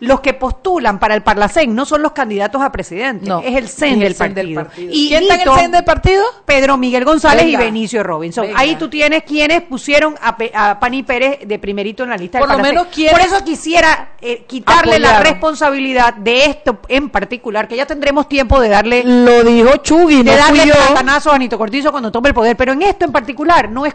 Los que postulan para el Parlacén no son los candidatos a presidente, No, es el CEN, del, partido. del partido. Y ¿Quién está en el CEN del partido? Pedro Miguel González Venga. y Benicio Robinson. Venga. Ahí tú tienes quienes pusieron a, Pe- a Pani Pérez de primerito en la lista Por del lo menos Por eso quisiera eh, quitarle la responsabilidad de esto en particular, que ya tendremos tiempo de darle Lo dijo Chugui, de no darle fui yo. platanazo a Nito Cortizo cuando tome el poder, pero en esto en particular no es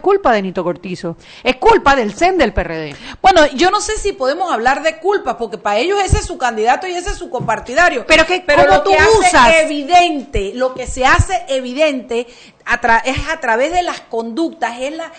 culpa de Nito Cortizo, es culpa del CEN del PRD. Bueno, yo no sé si podemos hablar de culpa, porque para ellos ese es su candidato y ese es su compartidario. Pero que- Pero ¿cómo lo tú que hace usas? evidente, lo que se hace evidente a es a través de las conductas, es la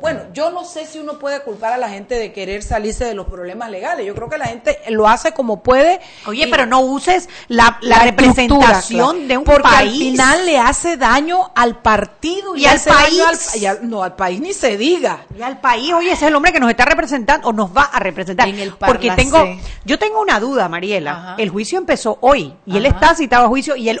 bueno, yo no sé si uno puede culpar a la gente de querer salirse de los problemas legales. Yo creo que la gente lo hace como puede. Oye, pero no uses la, la la representación claro. de un porque país. al final le hace daño al partido y, Y al hace daño país. al- y al- no al país ni se diga Y al país, oye, ese es el hombre que nos está representando o nos va a representar. En el Porque tengo, yo tengo una duda, Mariela. Ajá. El juicio empezó hoy y él está citado a juicio y él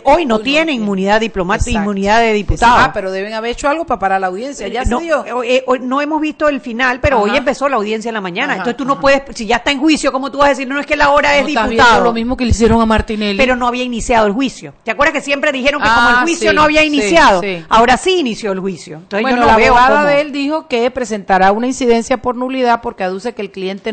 hoy no Hoy no tiene tiene. inmunidad diplomática, Exacto. inmunidad de diputado. Ah, pero deben haber hecho algo para parar la audiencia. Ya no, se dio. eh, no hemos visto el final, pero hoy empezó la audiencia en la mañana. Ajá, Entonces tú no ajá. puedes, si ya está en juicio, ¿cómo tú vas a decir, no es que la hora es No viendo diputado? lo mismo que le hicieron a Martinelli. Pero no había iniciado el juicio. ¿Te acuerdas que siempre dijeron que Ah, como el juicio sí, no había iniciado? sí. Ahora sí inició el juicio. Entonces bueno, yo no la veo abogada cómo. de él dijo que presentará una incidencia por nulidad porque aduce que el cliente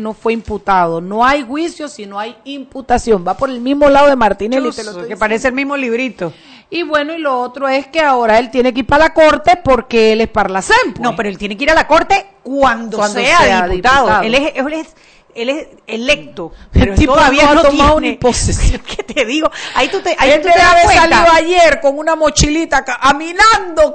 no fue imputado. No hay juicio si no hay imputación. Va por el mismo lado de Martinelli. Te lo que parece el mismo librito. Y bueno, y lo otro es que ahora él tiene que ir para la corte porque él es parlacén. pues. No, pero él tiene que ir a la corte cuando, Cuando sea, sea diputado. diputado. Él es, él es él es electo, El pero él tipo todavía no ha tomado tiene ni posesión. ¿Qué te digo? Ahí tú te, ahí Él tú te das salido ayer con una mochilita, ca- caminando,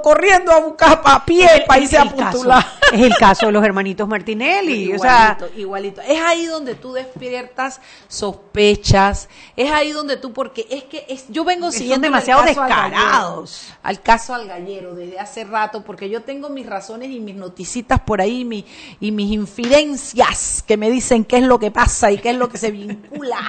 corriendo a buscar pie para irse a el postular. es el caso de los hermanitos Martinelli. o sea, Igualito, igualito. Es ahí donde tú despiertas sospechas, es ahí donde tú, porque es que es, yo vengo siguiendo el demasiado al descarados. gallero, al caso al gallero desde hace rato, porque yo tengo mis razones y mis noticitas por ahí mi- y mis infidencias que me dicen qué es lo que pasa y qué es lo que se vincula.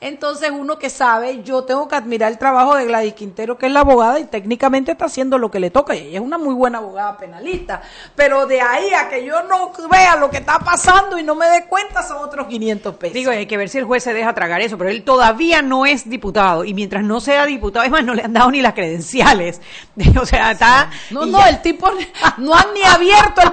Entonces uno que sabe, yo tengo que admirar el trabajo de Gladys Quintero, que es la abogada y técnicamente está haciendo lo que le toca. Y ella es una muy buena abogada penalista. Pero de ahí a que yo no vea lo que está pasando y no me dé cuenta son otros 500 pesos. digo, hay que ver si el juez se deja tragar eso, pero él todavía no es diputado y mientras no sea diputado, es más, no le han dado ni las credenciales. O sea, está no, no, ya. el tipo no han ni abierto el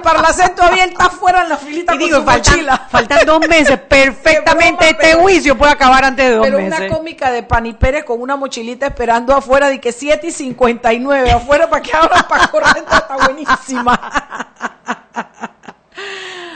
parlacén, todavía él está fuera en la filita Y con digo, su faltan, faltan dos meses. Perfectamente broma, este pero- juicio puede acabar antes de dos Pero meses. una cómica de Pani Pérez con una mochilita esperando afuera de que 7 y 59 afuera para que abran para correr está buenísima.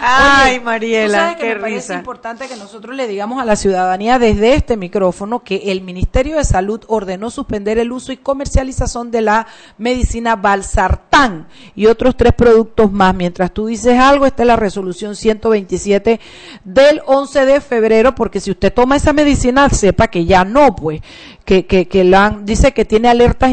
Ay, Oye, Mariela, sabes que qué me parece risa. importante que nosotros le digamos a la ciudadanía desde este micrófono que el Ministerio de Salud ordenó suspender el uso y comercialización de la medicina Valsartán y otros tres productos más. Mientras tú dices algo, esta es la resolución 127 del 11 de febrero, porque si usted toma esa medicina, sepa que ya no, pues, que, que, que la han- dice que tiene alertas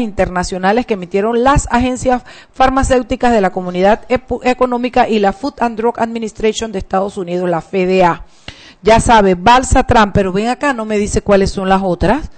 internacionales que emitieron las agencias farmacéuticas de la Comunidad Económica y la Food and Drug Administration de Estados Unidos, la FDA. Ya sabe, Balsatran, pero ven acá, no me dice cuáles son las otras.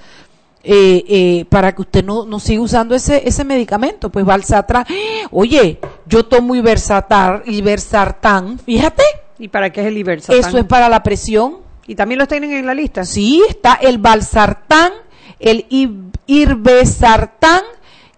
eh, eh, para que usted no, no siga usando ese, ese medicamento, pues Balsatran. Oye, yo tomo Ibersatar, Ibersartán, fíjate, ¿Y para qué es el Ibersatán? eso es para la presión. ¿Y también los tienen en la lista? Sí, está el Balsartán, el I- Irbesartán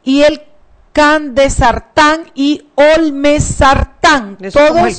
y el Candesartán y Olmesartán. Están Eso todos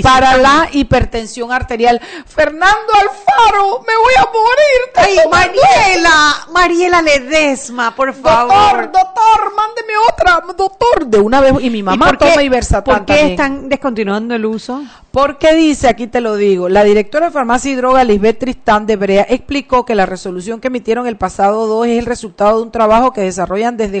para la hipertensión arterial. Fernando Alfaro, me voy a morir. Ay, Mariela, Mariela Ledesma, por favor. Doctor, doctor, mándeme otra, doctor, de una vez. Y mi mamá ¿Y por qué- toma Iversatán ¿Por qué también. están descontinuando el uso? Porque dice, aquí te lo digo, la directora de farmacia y droga Lisbeth Tristán de Brea explicó que la resolución que emitieron el pasado 2 es el resultado de un trabajo que desarrollan desde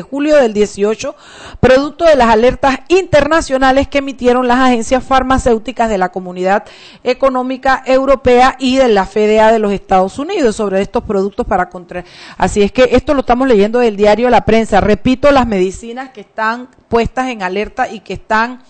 julio del 18, producto de las alertas internacionales que emitieron las agencias farmacéuticas de la Comunidad Económica Europea y de la FDA de los Estados Unidos sobre estos productos para contra. Así es que esto lo estamos leyendo del diario La Prensa. Repito, las medicinas que están puestas en alerta y que están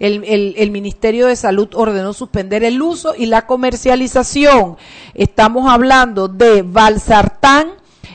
el, el- Ministerio de Salud ordenó suspender el uso y la comercialización. Estamos hablando de valsartán,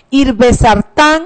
irbesartán,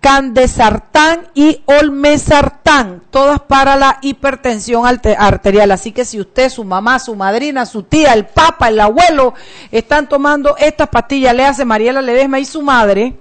candesartán y olmesartán, todas para la hipertensión arterial. Así que si usted, su mamá, su madrina, su tía, el papa, el abuelo están tomando estas pastillas, le hace Mariela Ledesma y su madre,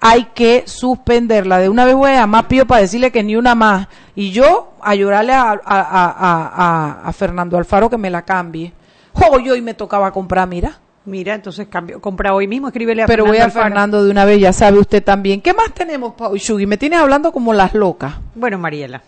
hay que suspenderla. De una vez voy a llamar Pío para decirle que ni una más. Y yo a llorarle a, a- a- a- Fernando Alfaro que me la cambie. Oh, yo hoy me tocaba comprar, mira. Mira, entonces cambio, compra hoy mismo, escríbele a Pero voy a. Fernando de una vez, ya sabe usted también. ¿Qué más tenemos, Pau Shugui? Me tienes hablando como las locas. Bueno, Mariela,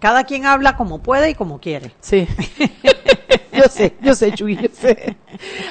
cada quien habla como puede y como quiere. Sí. yo sé, yo sé, Chuy, yo sé.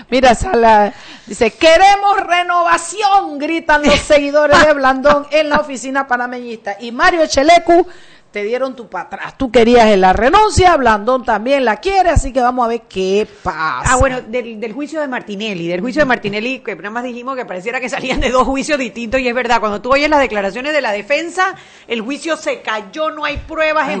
Mira, Sala dice, queremos renovación, gritan los seguidores de Blandón en la oficina panameñista. Y Mario Chelecu, te dieron tu para atrás. Tú querías la renuncia, Blandón también la quiere, así que vamos a ver qué pasa. Ah, bueno, del, del juicio de Martinelli, del juicio de Martinelli, que nada más dijimos que pareciera que salían de dos juicios distintos y es verdad, cuando tú oyes las declaraciones de la defensa, el juicio se cayó, no hay pruebas, Ay,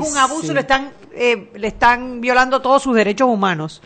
es un abuso, sí. le están eh, le están violando todos sus derechos humanos.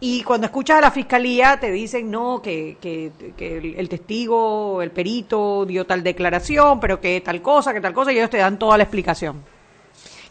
Y cuando escuchas a la fiscalía te dicen no, que, que, que el, el testigo, el perito dio tal declaración, pero que tal cosa, que tal cosa, y ellos te dan toda la explicación.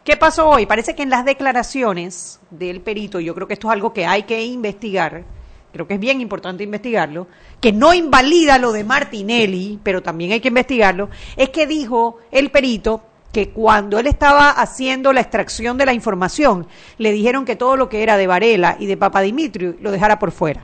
¿Qué pasó hoy? Parece que en las declaraciones del perito, yo creo que esto es algo que hay que investigar, creo que es bien importante investigarlo, que no invalida lo de Martinelli, pero también hay que investigarlo, es que dijo el perito que cuando él estaba haciendo la extracción de la información, le dijeron que todo lo que era de Varela y de Papadimitrio lo dejara por fuera.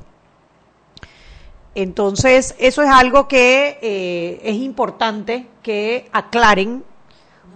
Entonces, eso es algo que eh, es importante que aclaren,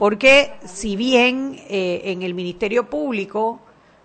porque si bien eh, en el Ministerio Público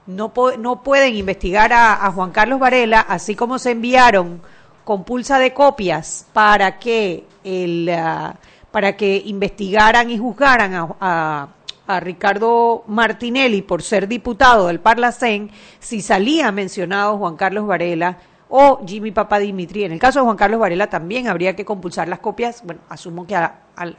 no, pueden investigar a, Juan Carlos Varela, así como se enviaron con pulsa de copias para que el ah, para que investigaran y juzgaran a, a- a Ricardo Martinelli por ser diputado del Parlacén, si salía mencionado Juan Carlos Varela o Jimmy Papadimitri. En el caso de Juan Carlos Varela también habría que compulsar las copias, bueno, asumo que a, a-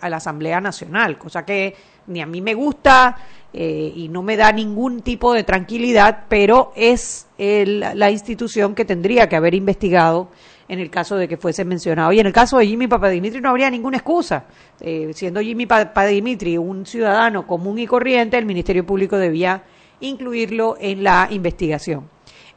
a la Asamblea Nacional, cosa que ni a mí me gusta eh, y no me da ningún tipo de tranquilidad, pero es el- la institución que tendría que haber investigado en el caso de que fuese mencionado. Y en el caso de Jimmy Papadimitri no habría ninguna excusa. Eh, siendo Jimmy Papadimitri un ciudadano común y corriente, el Ministerio Público debía incluirlo en la investigación.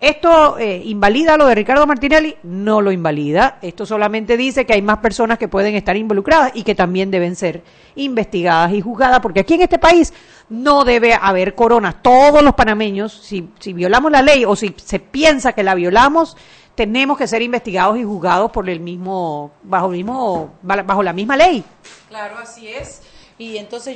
¿Esto eh, invalida lo de Ricardo Martinelli? No lo invalida. Esto solamente dice que hay más personas que pueden estar involucradas y que también deben ser investigadas y juzgadas, porque aquí en este país no debe haber coronas. Todos los panameños, si, si violamos la ley o si se piensa que la violamos, tenemos que ser investigados y juzgados por el mismo, bajo el mismo, bajo la misma ley. Claro, así es. Y entonces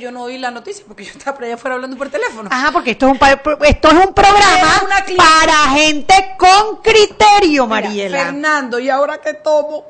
yo no oí la noticia porque yo estaba por allá afuera hablando por teléfono. Ajá, porque esto es un, esto es un programa para gente con criterio, Mira, Mariela. Fernando, ¿y ahora qué tomo?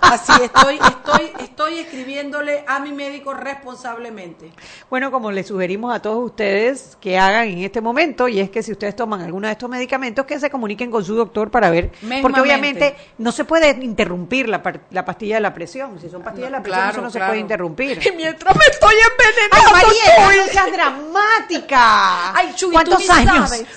Así estoy, estoy, estoy escribiéndole a mi médico responsablemente. Bueno, como le sugerimos a todos ustedes que hagan en este momento, y es que si ustedes toman alguno de estos medicamentos, que se comuniquen con su doctor para ver, porque obviamente no se puede interrumpir la, la pastilla de la presión. Si son pastillas de la presión, Claro, eso no se puede interrumpir. Y mientras me estoy ¡Ay, envenenando, Mariela, Chuy. no seas dramática! Ay, Chuy, ¿Cuántos años? sabes.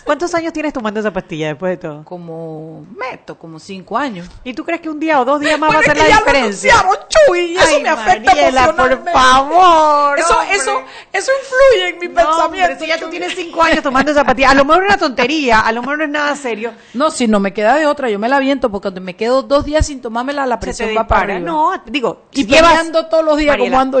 ¿Cuántos años tienes tomando esa pastilla después de todo? Como, meto, como cinco años. ¿Y tú crees que un día o dos días más va a es que la ya lo anunciaron, Chuy, y eso Ay, me afecta Mariela, por favor, Eso, hombre. eso, eso influye en mi No, pensamiento. hombre, si ya tú tienes cinco años tomando zapatillas, a lo mejor es una tontería, a lo mejor no es nada serio. No, si no me queda de otra, yo me la aviento porque cuando me quedo dos días sin tomármela, la Se te presión va para arriba. No, digo, Y peleando todos los días Mariela, como ando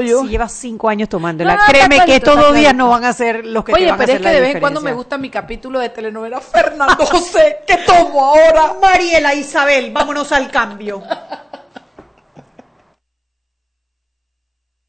yo. Si llevas cinco años tomándola, No, créeme que estos dos días no van a ser los que te Oye, van a pero hacer es que la de vez en cuando me gusta mi capítulo de telenovela Fernando José. ¿Qué tomo ahora? Mariela Isabel, vámonos al cambio.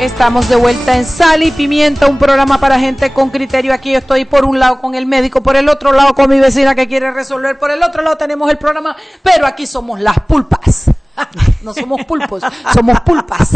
Estamos de vuelta en Sal y Pimienta, un programa para gente con criterio. Aquí yo estoy por un lado con el médico, por el otro lado con mi vecina que quiere resolver, por el otro lado tenemos el programa, pero aquí somos las pulpas. No somos pulpos, somos pulpas.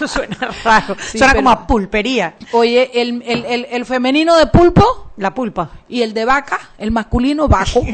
Eso suena raro. Sí, suena pero- como a pulpería. Oye, el, el, el, el femenino de pulpo, La pulpa. y el de vaca, el masculino vaco.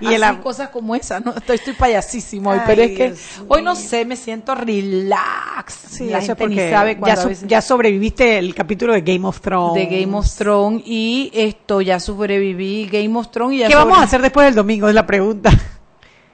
Y Así, cosas como esas, ¿no? Estoy, estoy payasísimo hoy, Ay, pero es que Dios hoy no sé, me siento relax. Sí, la gente ni sabe ya, so- veces- ya sobreviviste el capítulo de Game of Thrones. de Game of Thrones y esto ya sobreviví Game of Thrones y ya ¿Qué vamos a sobre- hacer después del domingo? Es la pregunta.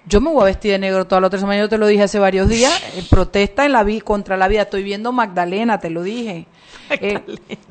Yo me voy a vestir de negro toda la otra semana, yo te lo dije hace varios días, eh, protesta en la vi contra la vida, estoy viendo Magdalena, te lo dije. Eh,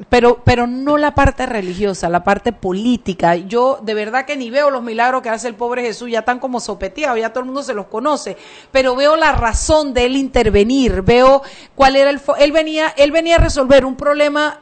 pero pero no la parte religiosa, la parte política. Yo de verdad que ni veo los milagros que hace el pobre Jesús, ya están como sopeteados, ya todo el mundo se los conoce, pero veo la razón de él intervenir, veo cuál era el fo- él venía él venía a resolver un problema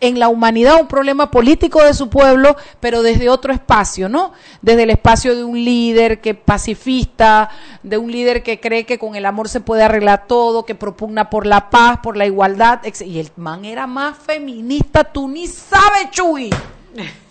en la humanidad un problema político de su pueblo, pero desde otro espacio, ¿no? Desde el espacio de un líder que pacifista, de un líder que cree que con el amor se puede arreglar todo, que propugna por la paz, por la igualdad, y el man era más feminista, tú ni sabes, Chuy.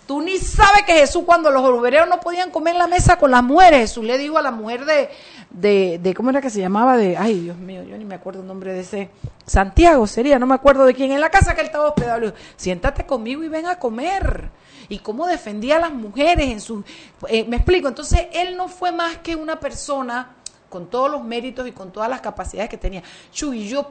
Tú ni sabes que Jesús cuando los obreros no podían comer en la mesa con las mujeres, Jesús le dijo a la mujer de, de, de, ¿cómo era que se llamaba? De, ay Dios mío, yo ni me acuerdo el nombre de ese, Santiago sería, no me acuerdo de quién, en la casa que él estaba hospedado, le dijo, siéntate conmigo y ven a comer. Y cómo defendía a las mujeres en su, eh, me explico, entonces él no fue más que una persona con todos los méritos y con todas las capacidades que tenía. Chuy, yo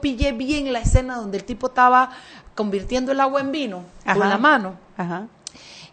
pillé bien la escena donde el tipo estaba convirtiendo el agua en vino con la mano. Ajá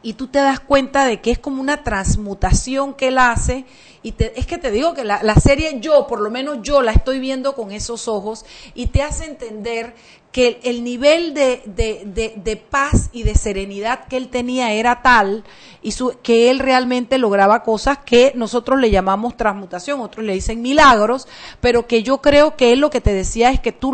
y tú te das cuenta de que es como una transmutación que él hace. Y te, es que te digo que la, la, serie yo, por lo menos yo la estoy viendo con esos ojos y te hace entender que el, nivel de, de, de, paz y de serenidad que él tenía era tal y su, que él realmente lograba cosas que nosotros le llamamos transmutación, otros le dicen milagros, pero que yo creo que él lo que te decía es que tú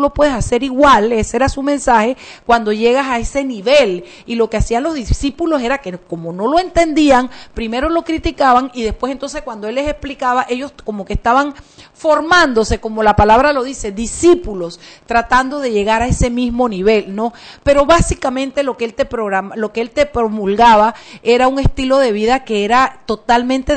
lo puedes hacer igual, ese era su mensaje, cuando llegas a ese nivel. Y lo que hacían los discípulos era que como no lo entendían, primero lo criticaban y después entonces cuando él les explicaba, ellos como que estaban formándose, como la palabra lo dice, discípulos, tratando de llegar a ese mismo nivel, ¿no? Pero básicamente lo que él te programa, lo que él te promulgaba era un estilo de vida que era totalmente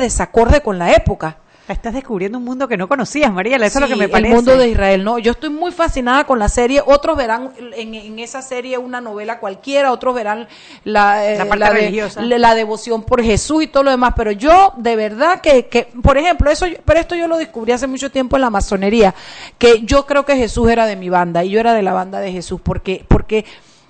desacorde con la época. Estás descubriendo un mundo que no conocías, María. Eso es lo que me parece. El mundo de Israel, ¿no? Yo estoy muy fascinada con la serie. Otros verán en, en esa serie una novela cualquiera, otros verán la, eh, la, parte la, religiosa. De, la devoción por Jesús y todo lo demás. Pero yo, de verdad, que, que, por ejemplo, eso, pero esto yo lo descubrí hace mucho tiempo en la masonería, que yo creo que Jesús era de mi banda y yo era de la banda de Jesús, porque, porque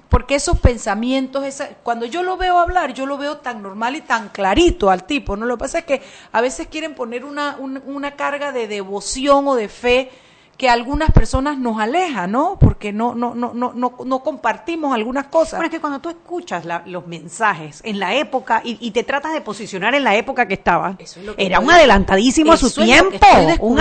porque esos pensamientos, esa, cuando yo lo veo hablar, yo lo veo tan normal y tan clarito al tipo, ¿no? Lo que pasa es que a veces quieren poner una, una, una carga de devoción o de fe que algunas personas nos aleja, ¿no? Porque no, no, no, no, no, no compartimos algunas cosas. Bueno, es que cuando tú escuchas la, los mensajes en la época y, y, te tratas de posicionar en la época que estaba, es era un adelantadísimo a su tiempo, un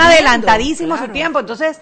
adelantadísimo claro. a su tiempo. Entonces,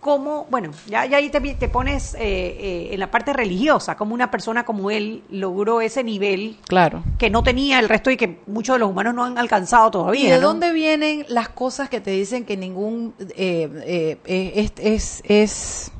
cómo, bueno, ya, ya ahí te, te pones eh, eh, en la parte religiosa, como una persona como él logró ese nivel claro. que no tenía el resto y que muchos de los humanos no han alcanzado todavía. ¿Y de ¿no? dónde vienen las cosas que te dicen que ningún eh, es, es, es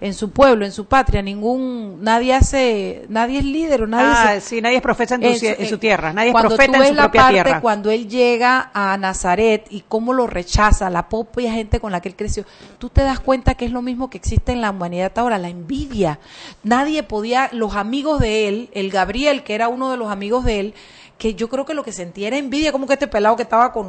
en su pueblo, en su patria, ningún, nadie hace, nadie es líder o nadie ah, se, sí, nadie es profeta en, tu, en, en su tierra, nadie es cuando profeta en su la propia parte tierra. Cuando él llega a Nazaret y cómo lo rechaza, la propia gente con la que él creció, tú te das cuenta que es lo mismo que existe en la humanidad ahora, la envidia. Nadie podía, los amigos de él, el Gabriel, que era uno de los amigos de él, que yo creo que lo que sentía era envidia, como que este pelado que estaba con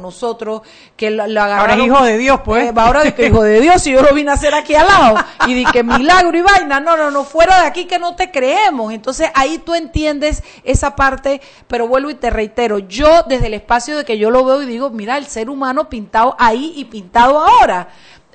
nosotros, que lo, lo agarraron. Ahora es hijo de Dios, pues. Eh, ahora de que hijo de Dios, y yo lo vine a hacer aquí al lado. Y di que milagro y vaina, no, no, no, fuera de aquí que no te creemos. Entonces ahí tú entiendes esa parte, pero vuelvo y te reitero, yo desde el espacio de que yo lo veo y digo, mira, el ser humano pintado ahí y pintado ahora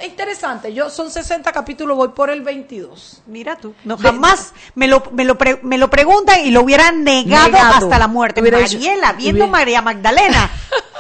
interesante. Yo son 60 capítulos, voy por el 22. Mira tú. No, jamás me lo, me, lo pre, me lo preguntan y lo hubieran negado, negado. hasta la muerte. Hubiera Mariela, dicho, viendo hubiera... María Magdalena.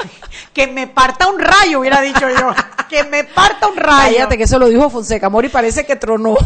que me parta un rayo, hubiera dicho yo. que me parta un rayo. Cállate, que eso lo dijo Fonseca Mori, parece que tronó.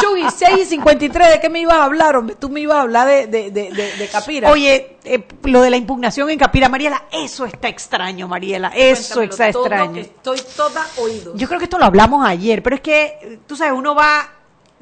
Chuy, 6 y 53, ¿de qué me ibas a hablar? Hombre? Tú me ibas a hablar de, de, de, de Capira. Oye, eh, lo de la impugnación en Capira, Mariela, eso está extraño, Mariela, eso Cuéntamelo está todo, extraño. estoy toda oídos. Yo creo que esto lo hablamos ayer, pero es que, tú sabes, uno va,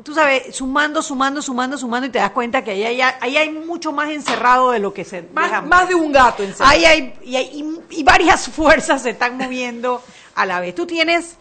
tú sabes, sumando, sumando, sumando, sumando y te das cuenta que ahí hay, ahí hay mucho más encerrado de lo que se... Más, más de un gato encerrado. Ahí hay, y, hay, y, y varias fuerzas se están moviendo a la vez. Tú tienes...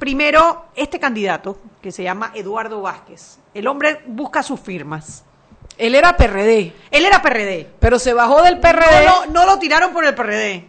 Primero, este candidato, que se llama Eduardo Vázquez. El hombre busca sus firmas. Él era PRD. Él era PRD. Pero se bajó del PRD. No, no, no lo tiraron por el PRD.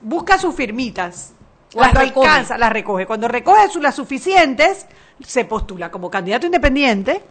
Busca sus firmitas. Cuando Las recoge. alcanza, las recoge. Cuando recoge las suficientes, se postula como candidato independiente,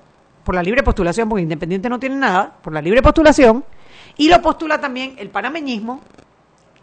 por la libre postulación, porque independiente no tiene nada, por la libre postulación, y lo postula también el panameñismo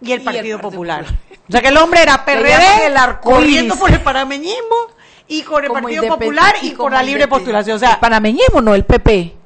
y el, Y Partido, el Partido Popular. Popular. O sea que el hombre era PRD, el corriendo por el panameñismo y con el Como Partido Popular y, como la libre postulación. O sea, el panameñismo, no el PP.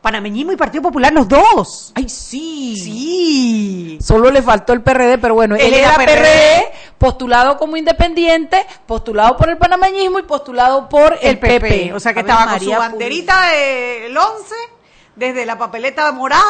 panameñismo y Partido Popular, los dos. Ay, sí. Sí. Solo le faltó el PRD, pero bueno, él, Él era PRD, postulado como independiente, postulado por el panameñismo y postulado por el, el PP. PP. O sea que estaba con su banderita del 11, desde la papeleta morada,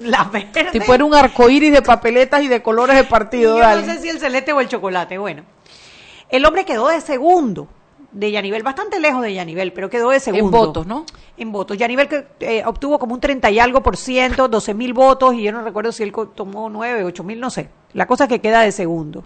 la verde. Tipo era un arcoíris de papeletas y de colores de partido. Yo dale. no sé si el celeste o el chocolate. Bueno, el hombre quedó de segundo de Yanivel, bastante lejos de Yanivel, pero quedó de segundo. votos, ¿no? En votos. Yanivel que, eh, obtuvo como un 30 y algo por ciento, 12 mil votos, y yo no recuerdo si él tomó 9, 8 mil, no sé. La cosa es que queda de segundo.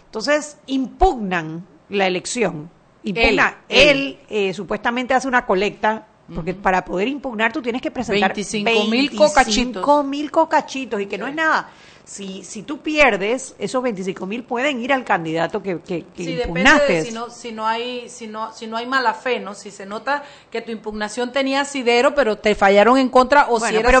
Entonces, impugnan la elección. Impugna. Él, Él, eh, supuestamente hace una colecta, porque para poder impugnar tú tienes que presentar 25.000 cocachitos. 25.000 cocachitos, y que no es nada. Si, si tú pierdes, esos 25 mil pueden ir al candidato que, que, que Sí, depende impugnaste. de si no, si no hay, si no, si no hay mala fe, ¿no? Si se nota que tu impugnación tenía asidero, pero te fallaron en contra, o Bueno, si era pero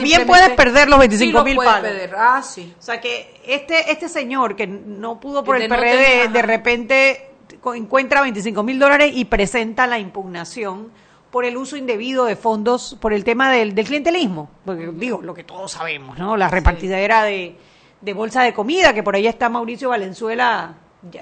bien puedes perder los 25 Sí, mil lo puedes palos. perder. Ah, sí. O sea que este, este señor que no pudo por el no PRD, tenía- de repente encuentra 25 mil dólares y presenta la impugnación por el uso indebido de fondos, por el tema del, del clientelismo. Porque digo, lo que todos sabemos, ¿no? La repartidera de, de bolsa de comida, que por ahí está Mauricio Valenzuela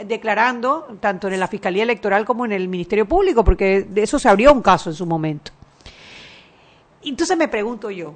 declarando, tanto en la Fiscalía Electoral como en el Ministerio Público, porque de eso se abrió un caso en su momento. Entonces me pregunto yo,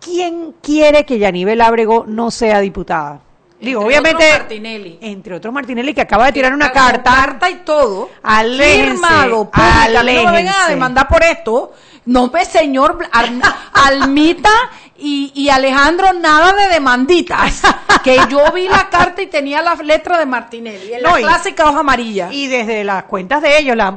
¿quién quiere que Yanibel Ábrego no sea diputada? Digo, Entre obviamente, otros, Martinelli. entre otros Martinelli, que acaba de tirar una carta. carta y todo. Aléjense, firmado, pública. No me vengan a demandar por esto. No me, señor Almita y, y Alejandro, nada de demanditas. que yo vi la carta y tenía la letra de Martinelli. En No, la y- clásica hoja amarilla. Y desde las cuentas de ellos la han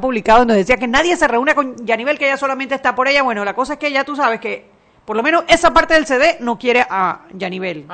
publicado donde decía que nadie se reúne con Yanibel, que ella solamente está por ella. Bueno, la cosa es que ya tú sabes que por lo menos esa parte del CD no quiere a Yanibel.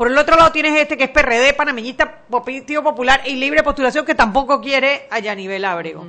Por el otro lado tienes este que es PRD, panameñista, Partido Popular y Libre Postulación, que tampoco quiere a Yanibel Ábrego.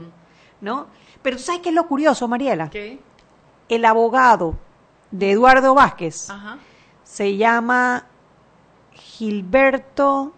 ¿No? Pero tú sabes qué es lo curioso, Mariela. ¿Qué? El abogado de Eduardo Vázquez Ajá. se llama Gilberto.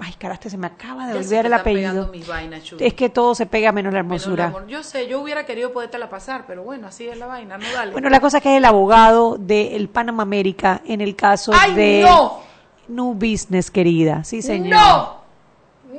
Ay, caraste, se me acaba de Ya olvidar el apellido. mis vainas, Chuy. Es que todo se pega menos la Menos hermosura. el amor. Yo sé, yo hubiera querido podértela pasar, pero bueno, así es la vaina, no dale. Bueno, la cosa es que es el abogado del Panama América en el caso ¡Ay, de no! New Business, querida. Sí, señor. No,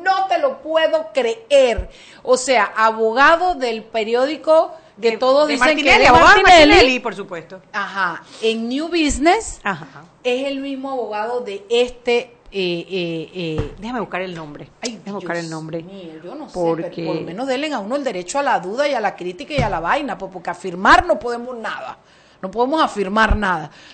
no te lo puedo creer. O sea, abogado del periódico que todos de dicen Martinelli, que es de abogado de Martinelli. Martinelli, por supuesto. Ajá, en New Business Ajá. es el mismo abogado de este. Eh, eh, eh, Déjame buscar el nombre. Déjame buscar el nombre. mío, yo no sé, Porque- pero por lo menos denle a uno el derecho a la duda y a la crítica y a la vaina, pues, porque afirmar no podemos nada. No podemos afirmar nada,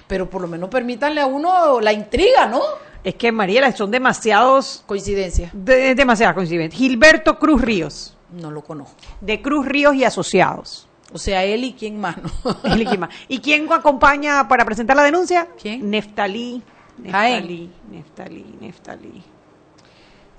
pero por lo menos permítanle a uno la intriga, ¿no? Es que, Mariela, son demasiados. Coincidencias. De, demasiadas coincidencias. Gilberto Cruz Ríos, No lo conozco. de Cruz Ríos y Asociados. O sea, él y quién más, ¿no? El Iquima. ¿Y quién acompaña para presentar la denuncia? ¿Quién? Neftalí. Neftalí. Neftalí. Neftalí.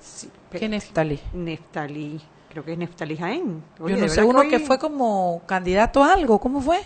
Sí, ¿Quién es Tali? Neftalí. Creo que es Neftalí Jaén. Yo no sé, uno que fue como candidato a algo, ¿cómo fue?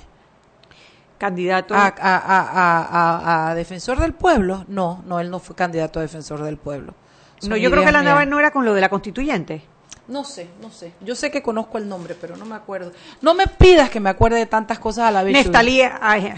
Candidato. A, a- a- a- defensor del pueblo. No, no, él no fue candidato a defensor del pueblo. Son no, yo creo que la andaba no era con lo de la constituyente. No sé, no sé. Yo sé que conozco el nombre, pero no me acuerdo. No me pidas que me acuerde de tantas cosas a la vez. Chuy. Neftalí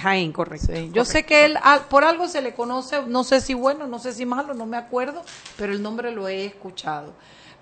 Jaén, correcto. Sí, Yo sé que él, al- por algo se le conoce, no sé si bueno, no sé si malo, no me acuerdo, pero el nombre lo he escuchado.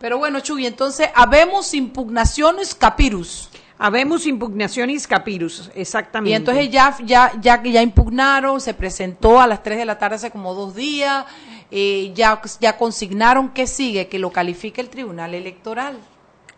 Pero bueno, Chuy, entonces, habemos impugnaciones capirus. Habemos impugnaciones capirus, exactamente. Y entonces ya, ya, ya, ya impugnaron, se presentó a las 3 de la tarde hace como dos días, eh, ya, ya consignaron que sigue, que lo califique el Tribunal Electoral.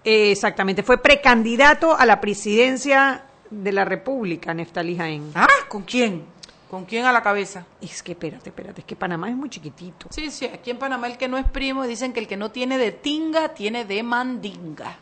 Eh, exactamente, fue precandidato a la presidencia de la República, Neftalí Jaén. Ah, ¿con quién? ¿Con quién a la cabeza? Es que espérate, espérate, es que Panamá es muy chiquitito. Sí, sí, aquí en Panamá el que no es primo dicen que el que no tiene de tinga tiene de mandinga.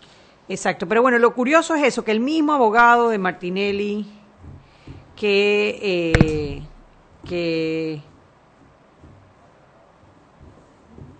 Exacto, pero bueno, lo curioso es eso, que el mismo abogado de Martinelli que, eh, que,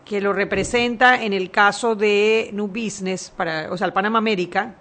que lo representa en el caso de New Business, para, o sea, el Panama América,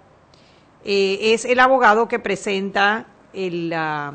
eh, es el abogado que presenta el... ah,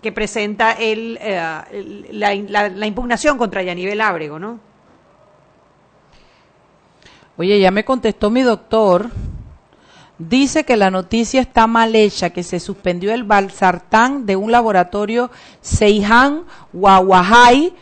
que presenta el, el- la, la- impugnación contra Yanivel Ábrego, ¿no? Oye, ya me contestó mi doctor. Dice que la noticia está mal hecha, que se suspendió el balsartán de un laboratorio Seihan Wawahai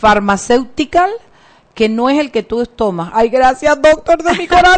Pharmaceutical que no es el que tú tomas. Ay, gracias, doctor de mi corazón.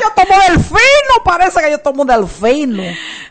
Yo tomo delfino, parece que yo tomo delfino.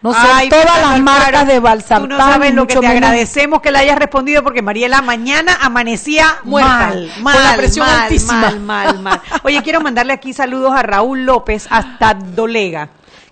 No sé, Ay, todas las marcas de Tú Balsartán. no sabes lo que te menos- agradecemos que le hayas respondido porque Mariela mañana amanecía Muerta, mal, con mal, la presión mal, altísima. mal, mal, mal. Oye, quiero mandarle aquí saludos a Raúl López hasta Dolega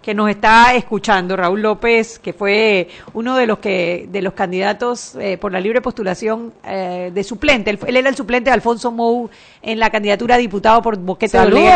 que nos está escuchando Raúl López que fue uno de los que de los candidatos eh, por la libre postulación eh, de suplente él, era el suplente de Alfonso Mou en la candidatura a diputado por Boquete Saludos,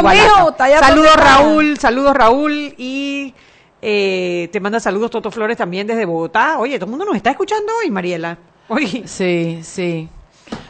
saludos. Raúl saludos Raúl y eh, te manda saludos Toto Flores también desde Bogotá. Oye, todo el mundo nos está escuchando hoy, Mariela. Oye. Sí, sí.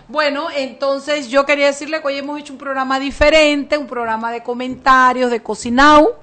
Bueno, entonces yo quería decirle que hoy hemos hecho un programa diferente, un programa de comentarios, de cocinau.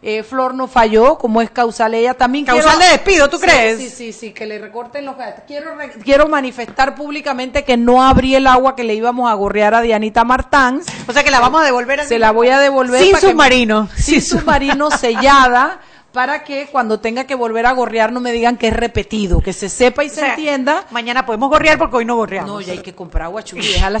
Eh, Flor no falló, como es causal ella también. Causal de despido, ¿tú Sí, crees? Sí, sí, sí, que le recorten los gastos. Quiero, re- quiero manifestar públicamente que no abrí el agua que le íbamos a gorrear a Dianita Martán. O sea que la vamos a devolver. al Se la voy a devolver. Sin que- submarino. sin submarino sellada para que cuando tenga que volver a gorrear no me digan que es repetido, que se sepa y se sea, entienda. Mañana podemos gorrear porque hoy no gorreamos. No, ya hay que comprar agua, Chuy. Deja la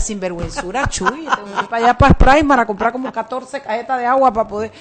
sinvergüenzura, Chuy. Tengo que ir para allá para Sprite a comprar como 14 cajetas de agua para poder.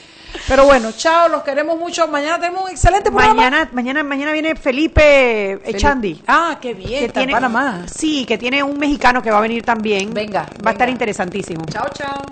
Pero bueno, chao, los queremos mucho. Mañana tenemos un excelente programa. Mañana, mañana, mañana viene Felipe Echandi. Ah, qué bien. Que está en tiene, Panamá. Sí, que tiene un mexicano que va a venir también. Venga, Va a estar interesantísimo. Chao, chao.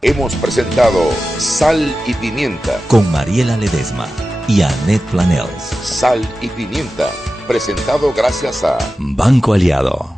Hemos presentado Sal y Pimienta. Con Mariela Ledesma y Annette Planels. Sal y Pimienta. Presentado gracias a Banco Aliado.